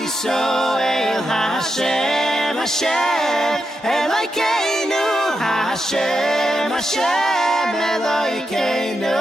Yisrael, Hashem, Hashem, Elokeinu, Hashem, Hashem, Elokeinu,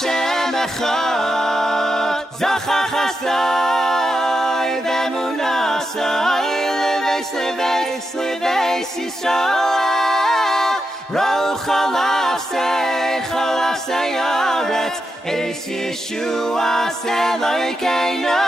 Hashem Echad, Zachar Chasdai, Vemunasai, Leves, Leves, Leves, Yisrael, Roch Chalafsei, Chalafsei Yoretz, Eis Yeshua Elokeinu,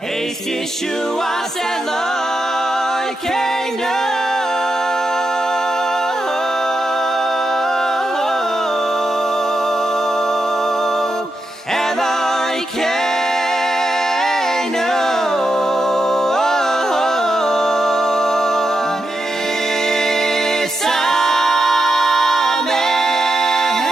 Eis Yeshua Elokeinu,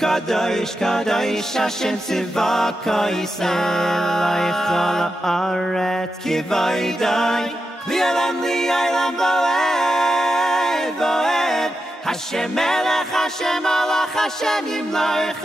Kadosh, Kadosh, Kadosh, Hashem Tzivaka Yisrael, Laichal Haaretz, Kivaydai, Li'olam, Li'olam, Boed, Boed, Hashem Melech, Hashem Malach, Hashem Yimlach,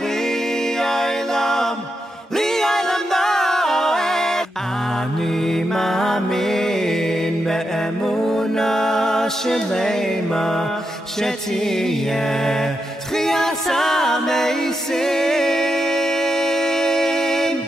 Li'olam, Li'olam, Boed, אני מאמין באמונה שלמה שתהיה תחיית המסים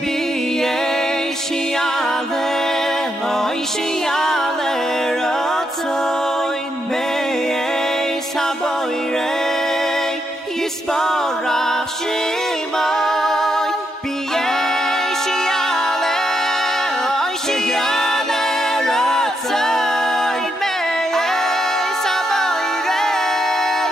ביש יעלה אוי שיעלה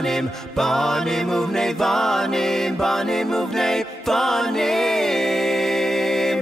vanim, vanim uvne vanim, vanim uvne vanim.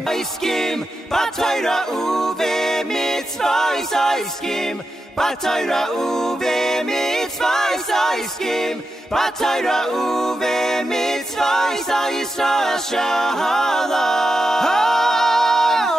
Aiskim, batayra uve mitzvahs aiskim, batayra uve mitzvahs aiskim, batayra uve mitzvahs aisra shahala.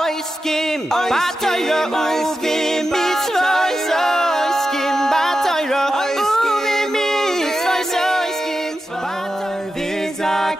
Aiskim, batayra uve mitzvahs aiskim.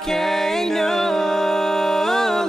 kaino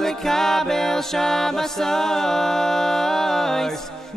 le kabel shabasois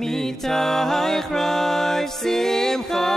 mitay khrayf simcha.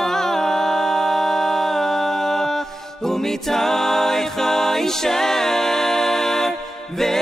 U mitay khayshar ve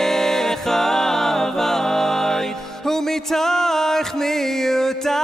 khavay u mitay khniuta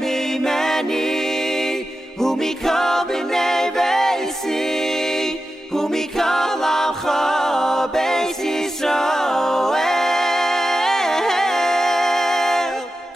mi meni בית ישראל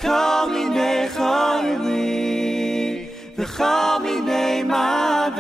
כל מיני חיילים וכל מיני מוות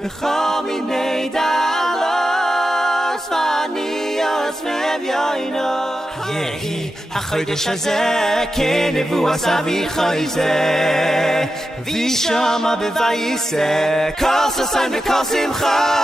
וכל מיני דלוס ועניות ואביונו יהי החודש הזה כנבואה סבי חייזה וישמע בבייסה כל ששן וכל שמחה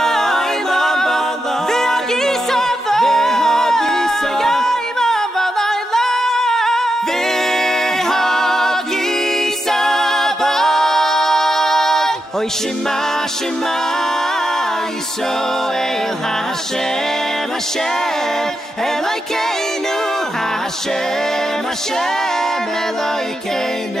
השם אלוהינו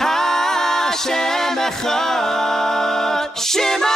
השם אחד שמע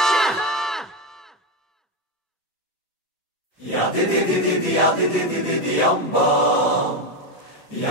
Ya di di di di di ya di di di di di di ya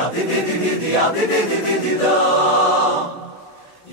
di di di di di da.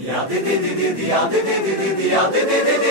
Ya di di di di di ya di di di di di. Ya di di di di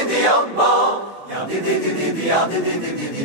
di ya di di di di di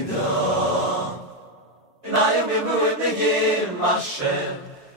nay mi buyt ne ge mashe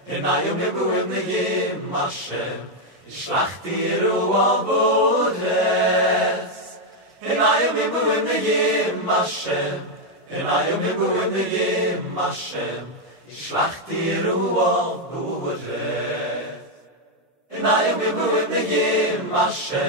in nay mi buyt ne ge mashe shlacht dir u avodes in nay mi buyt ne ge mashe in nay mi buyt ne ge mashe shlacht dir u avodes in nay mi mashe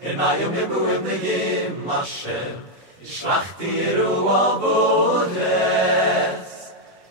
in nay mi mashe Ich schlacht dir u avodes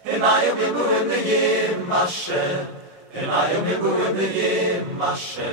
in ayem gebur in de yem mashe in ayem gebur in de yem mashe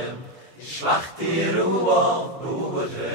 shlacht dir u wa du ze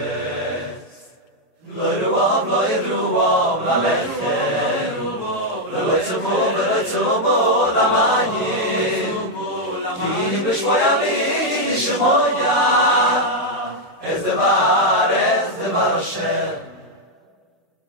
lor wa la er wa la lekhe la lo tsu la tsu ki be shoya mi shmoya. Ez de ez de bar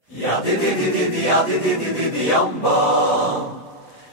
Ya di di di di di ya di di di di di yam bam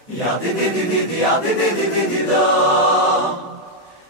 Ya di di di di di ya di di di di di dam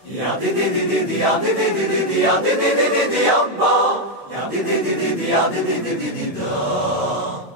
Ya di di di di di ya di di di di di ya di di di di di yam Ya di di di di di ya di di di di di dam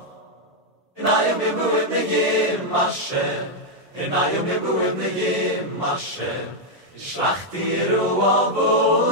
And I am ibu in the yim Hashem And I am ibu in the yim Hashem Shlach tiru avores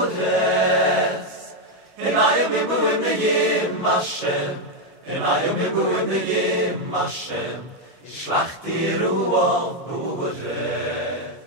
And I am ibu in the yim Hashem In mei um ir bu dem yim mashe, ich schlach di ruo bu ge.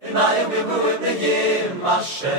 In mei um ir bu dem yim mashe,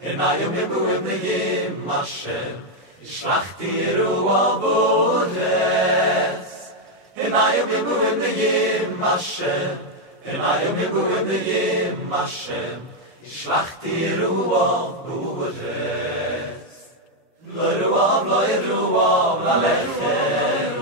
in mei um ir bu dem yim mashe, ich schlach di ruo bu. In mei um ir bu dem in mei um ir bu dem yim mashe, ruo bu. In the yim Hashem And I am ibu in the yim Hashem Shlach tiru avores Lo ruav, lo ruav, la lechem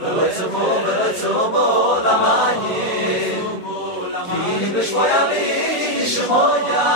Lo tzumo, lo tzumo, la manyim Ki b'shmoya li, shmoya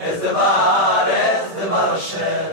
Ez devar, ez devar Hashem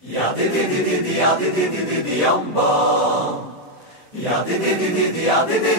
Ya di di di di di, ya di di di di di yam bam Ya di di di di di, ya di di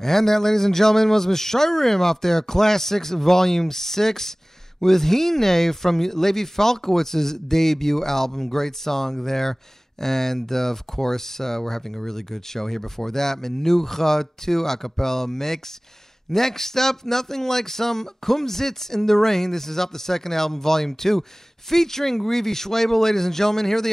And that, ladies and gentlemen, was Mishirim off their Classics Volume 6 with Hine from Levi Falkowitz's debut album. Great song there. And uh, of course, uh, we're having a really good show here before that. Menucha 2 a cappella mix. Next up, nothing like some Kumsitz in the Rain. This is up the second album, Volume 2, featuring Greavy Schwabel. Ladies and gentlemen, here they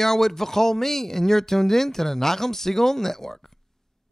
are with V'chol Me, and you're tuned in to the Nachum Segal Network.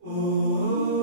Dechal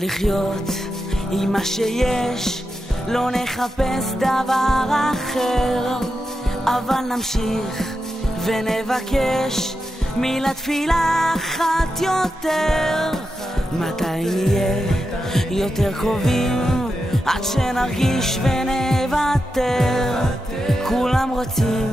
לחיות עם מה שיש, לא נחפש דבר אחר, אבל נמשיך ונבקש מילת תפילה אחת יותר. מתי נהיה יותר קרובים עד שנרגיש ונוותר? כולם רוצים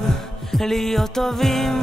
להיות טובים,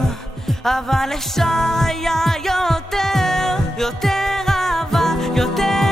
אבל אפשר היה יותר, יותר אהבה, יותר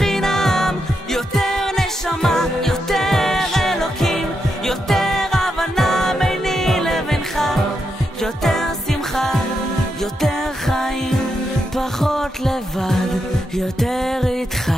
חינם, יותר נשמה, יותר אלוקים, יותר הבנה ביני לבינך, יותר שמחה, יותר חיים, פחות לבד, יותר איתך.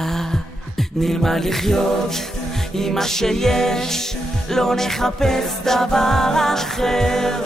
נלמד לחיות עם מה שיש, לא נחפש דבר אחר,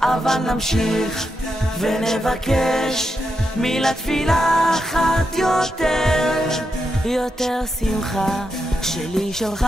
אבל נמשיך ונבקש מילת תפילה אחת יותר, יותר שמחה שלי שלך,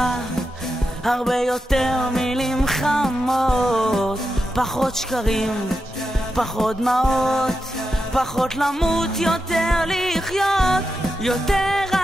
הרבה יותר מילים חמות, פחות שקרים, פחות דמעות, פחות למות, יותר לחיות, יותר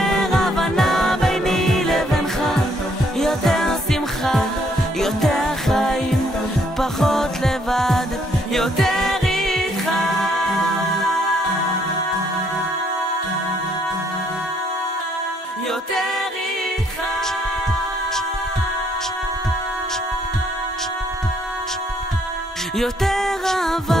יותר אהבה,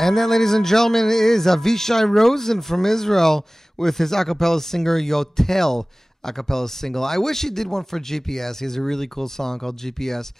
And that, ladies and gentlemen, is Avishai Rosen from Israel with his a cappella singer Yotel a cappella single. I wish he did one for GPS. He has a really cool song called GPS.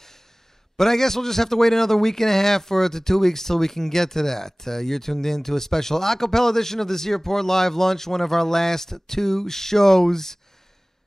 But I guess we'll just have to wait another week and a half or the two weeks till we can get to that. Uh, you're tuned in to a special a cappella edition of the Z Report Live Lunch, one of our last two shows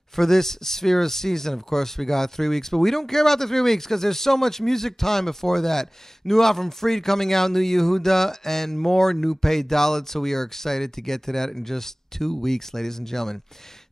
for this Sefira season. Of course, we got three weeks, but we don't care about the three weeks because there's so much music time before that. New Avram Fried coming out, new Yehuda, and more new Pey Dalid. So we are excited to get to that in just two weeks, ladies and gentlemen.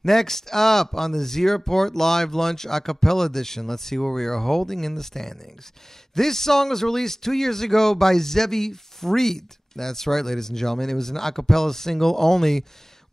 Next up on the Z Report Live Lunch a cappella edition, let's see where we are holding in the standings. This song was released two years ago by Zevi Fried. That's right, ladies and gentlemen. It was an a cappella single only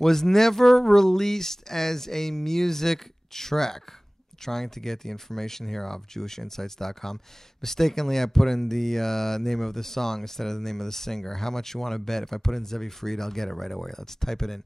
was never released as a music track. Trying to get the information here off JewishInsights.com. Mistakenly, I put in the uh, name of the song instead of the name of the singer. How much you want to bet? If I put in Zevi Fried, I'll get it right away. Let's type it in.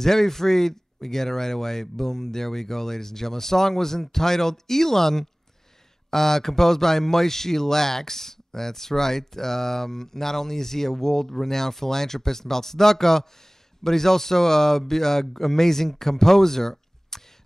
Zevi Fried, we get it right away. Boom, there we go, ladies and gentlemen. The song was entitled Elon, uh, composed by Moshe Lax. That's right. Um, not only is he a world renowned philanthropist about tzedakah, but he's also an amazing composer.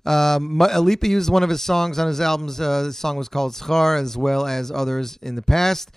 Um, Alipa used one of his songs on his albums. Uh, the song was called Schar, as well as others in the past.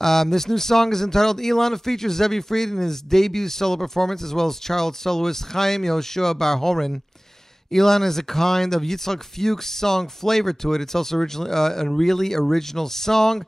Um, this new song is entitled Elon. It features Zevi Fried in his debut solo performance, as well as child soloist Chaim Yoshua Bar Horin. Elon has a kind of Yitzhak Fuchs song flavor to it. It's also originally uh, a really original song.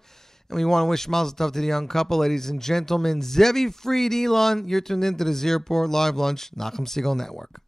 And we want to wish Mazel Tov to the young couple, ladies and gentlemen. Zevi Fried, Elon, you're tuned into the Z Report Live Lunch, Nachum Segal Network.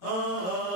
Uh, uh.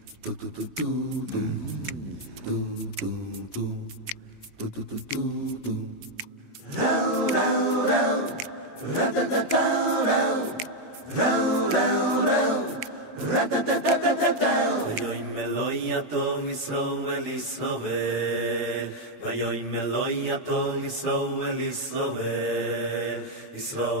ויום אלוהי יתום ישראל ישראל ישראל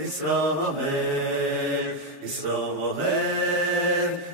ישראל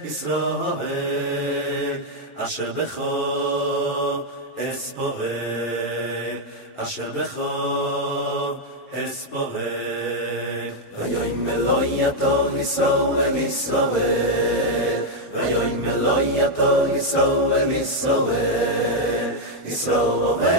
ישראל אשר בכו אספורר אשר בכו es bore vayoy meloy ato niso ve niso ve vayoy meloy ato niso ve niso ve niso ve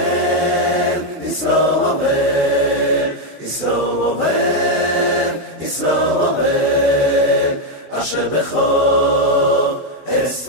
es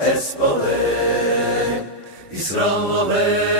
es Israel over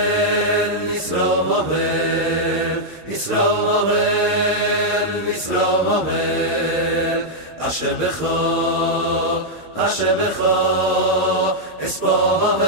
Israel, Israel, Israel, Hashem Echa, Hashem Echa, Israel,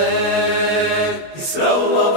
Israel,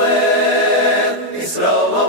Israel,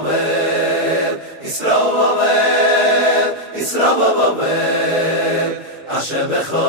Israel, Israel, Hashem Echa,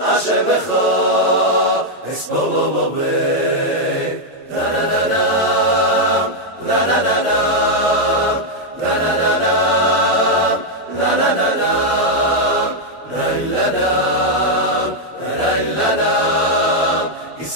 Hashem Echa, Israel, da da da da.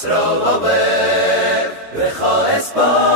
Israel Bech, Becha Esbah.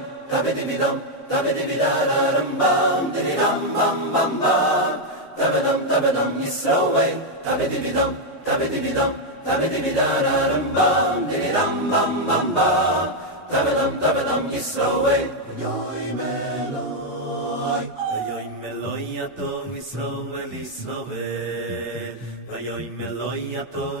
dibidam, dabidibidararam bam, dididam bam bam bam. Dabadam dabadam yisraway, dabidibidam, dabidibidam, dabidibidararam bam, dididam bam bam bam. Dabadam dabadam yisraway, yoy meloy, yoy meloy yato yisraway yisraway. ויוי מלוי יתו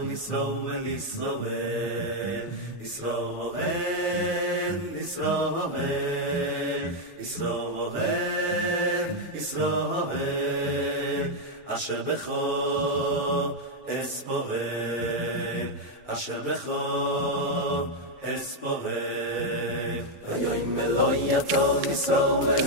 ישראל ישראל ישראל ישראל ישראל ישראל אשר בכו אספורר אשר בכו אספורר ויוי מלוי יתו ישראל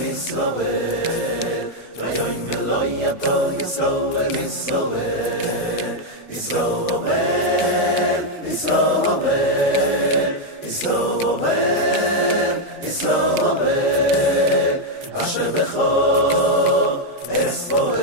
ישראל ויוי מלוי אלוהי יתו ישראל ישראל, ישראל, ישראל, ישראל, ישראל, אשר בכו אספורל,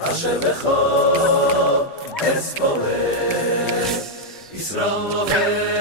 אשר בכו אספורל. ישראל,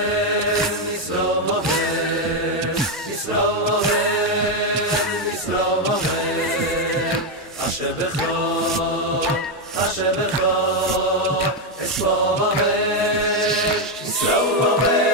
Slow, slow, slow, slow, slow, slow,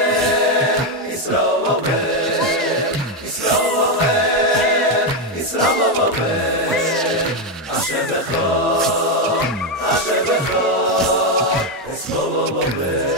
slow, slow,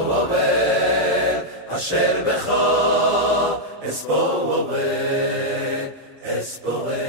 Yisrael עובר אשר בכל Espore, espore.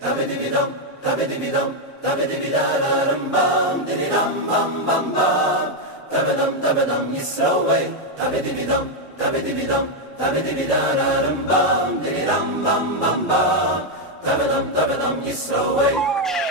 Tabidibidum, tabidibidum, tabidibidararum bam, dididum bam bam bam. Tabidum, tabidum, Yisroel, tabidibidum, tabidibidum, tabidibidararum bam, dididum bam bam bam. Tabidum, tabidum, Yisroel. Simon Kovu Mazal Tov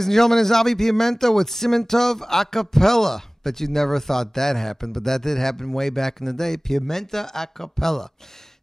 Ladies and gentlemen, is Avi Pimenta with Simintov a cappella. But you never thought that happened, but that did happen way back in the day. Pimenta a cappella.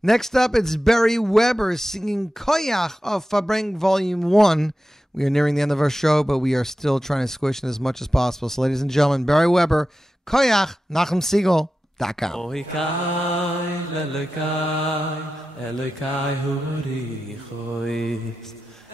Next up, it's Barry Weber singing Koyach of Fabreng Volume 1. We are nearing the end of our show, but we are still trying to squish in as much as possible. So, ladies and gentlemen, Barry Weber, Koyach, NachumSegal.com. Oy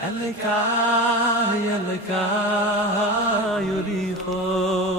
אלקאי אלקאי יריחויס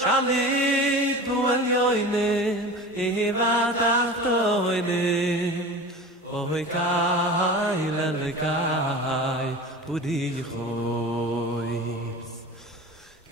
kay uri יוינם sham nit אוי קאי אלקאי e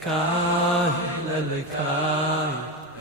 קאי אלקאי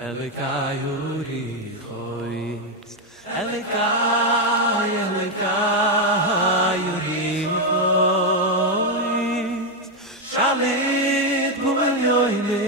אלקאי יריחויס Alekay alekay yudim koy shalet pumoyne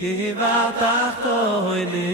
riva takoyne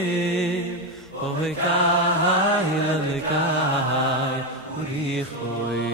okay alekay uri koy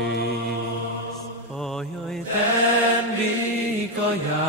oy oy hen bi koya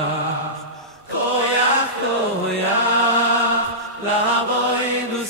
koyato ya la voy du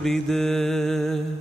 Bride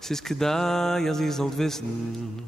Sis kedai as ihr sollt wissen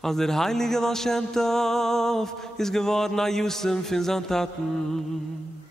Als der Heilige was schemt auf Is geworden a Yusem fin san Taten.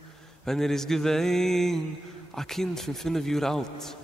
Wenn er is gewein A kind fin fünf Jür alt.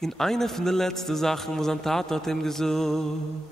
In eine von der letzten Sachen wo san Tat hat ihm gesucht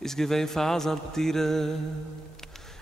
Is gewein fasam Tiere.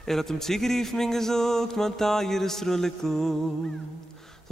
Er hat ihm zigerief min gesucht Man Tayr is ruliku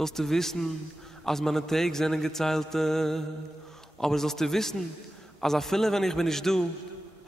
sollst du wissen, als meine Tage sind gezeilte, aber sollst du wissen, als er viele, wenn ich bin nicht du,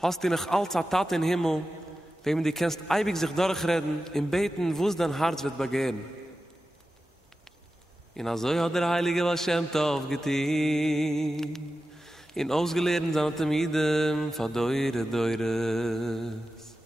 hast du noch als eine Tat im Himmel, wem du kannst eibig sich durchreden, im Beten, wo es dein Herz wird begehen. In also hat der Heilige was schämt aufgetein, in ausgelehrten seine Tamiden, verdeure, deures.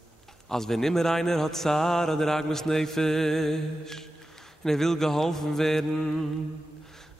Als wenn immer einer hat Sarah, der Agnes Nefisch, und er will geholfen werden,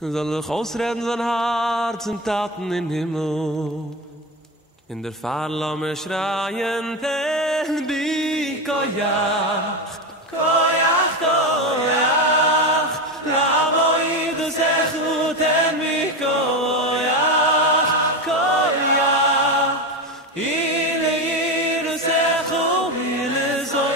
soll er ausreden sein Herz und Taten in Himmel. In der Fahrlamme schreien, ten bi koyach, koyach, koyach,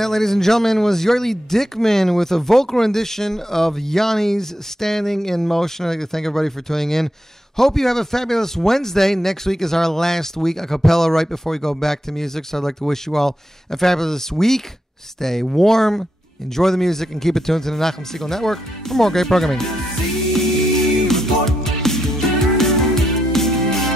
that, ladies and gentlemen, was Yorli Dickman with a vocal rendition of Yanni's Standing in Motion. I'd like to thank everybody for tuning in. Hope you have a fabulous Wednesday. Next week is our last week a cappella right before we go back to music. So I'd like to wish you all a fabulous week. Stay warm, enjoy the music, and keep it tuned to the Nachum Segal Network for more great programming.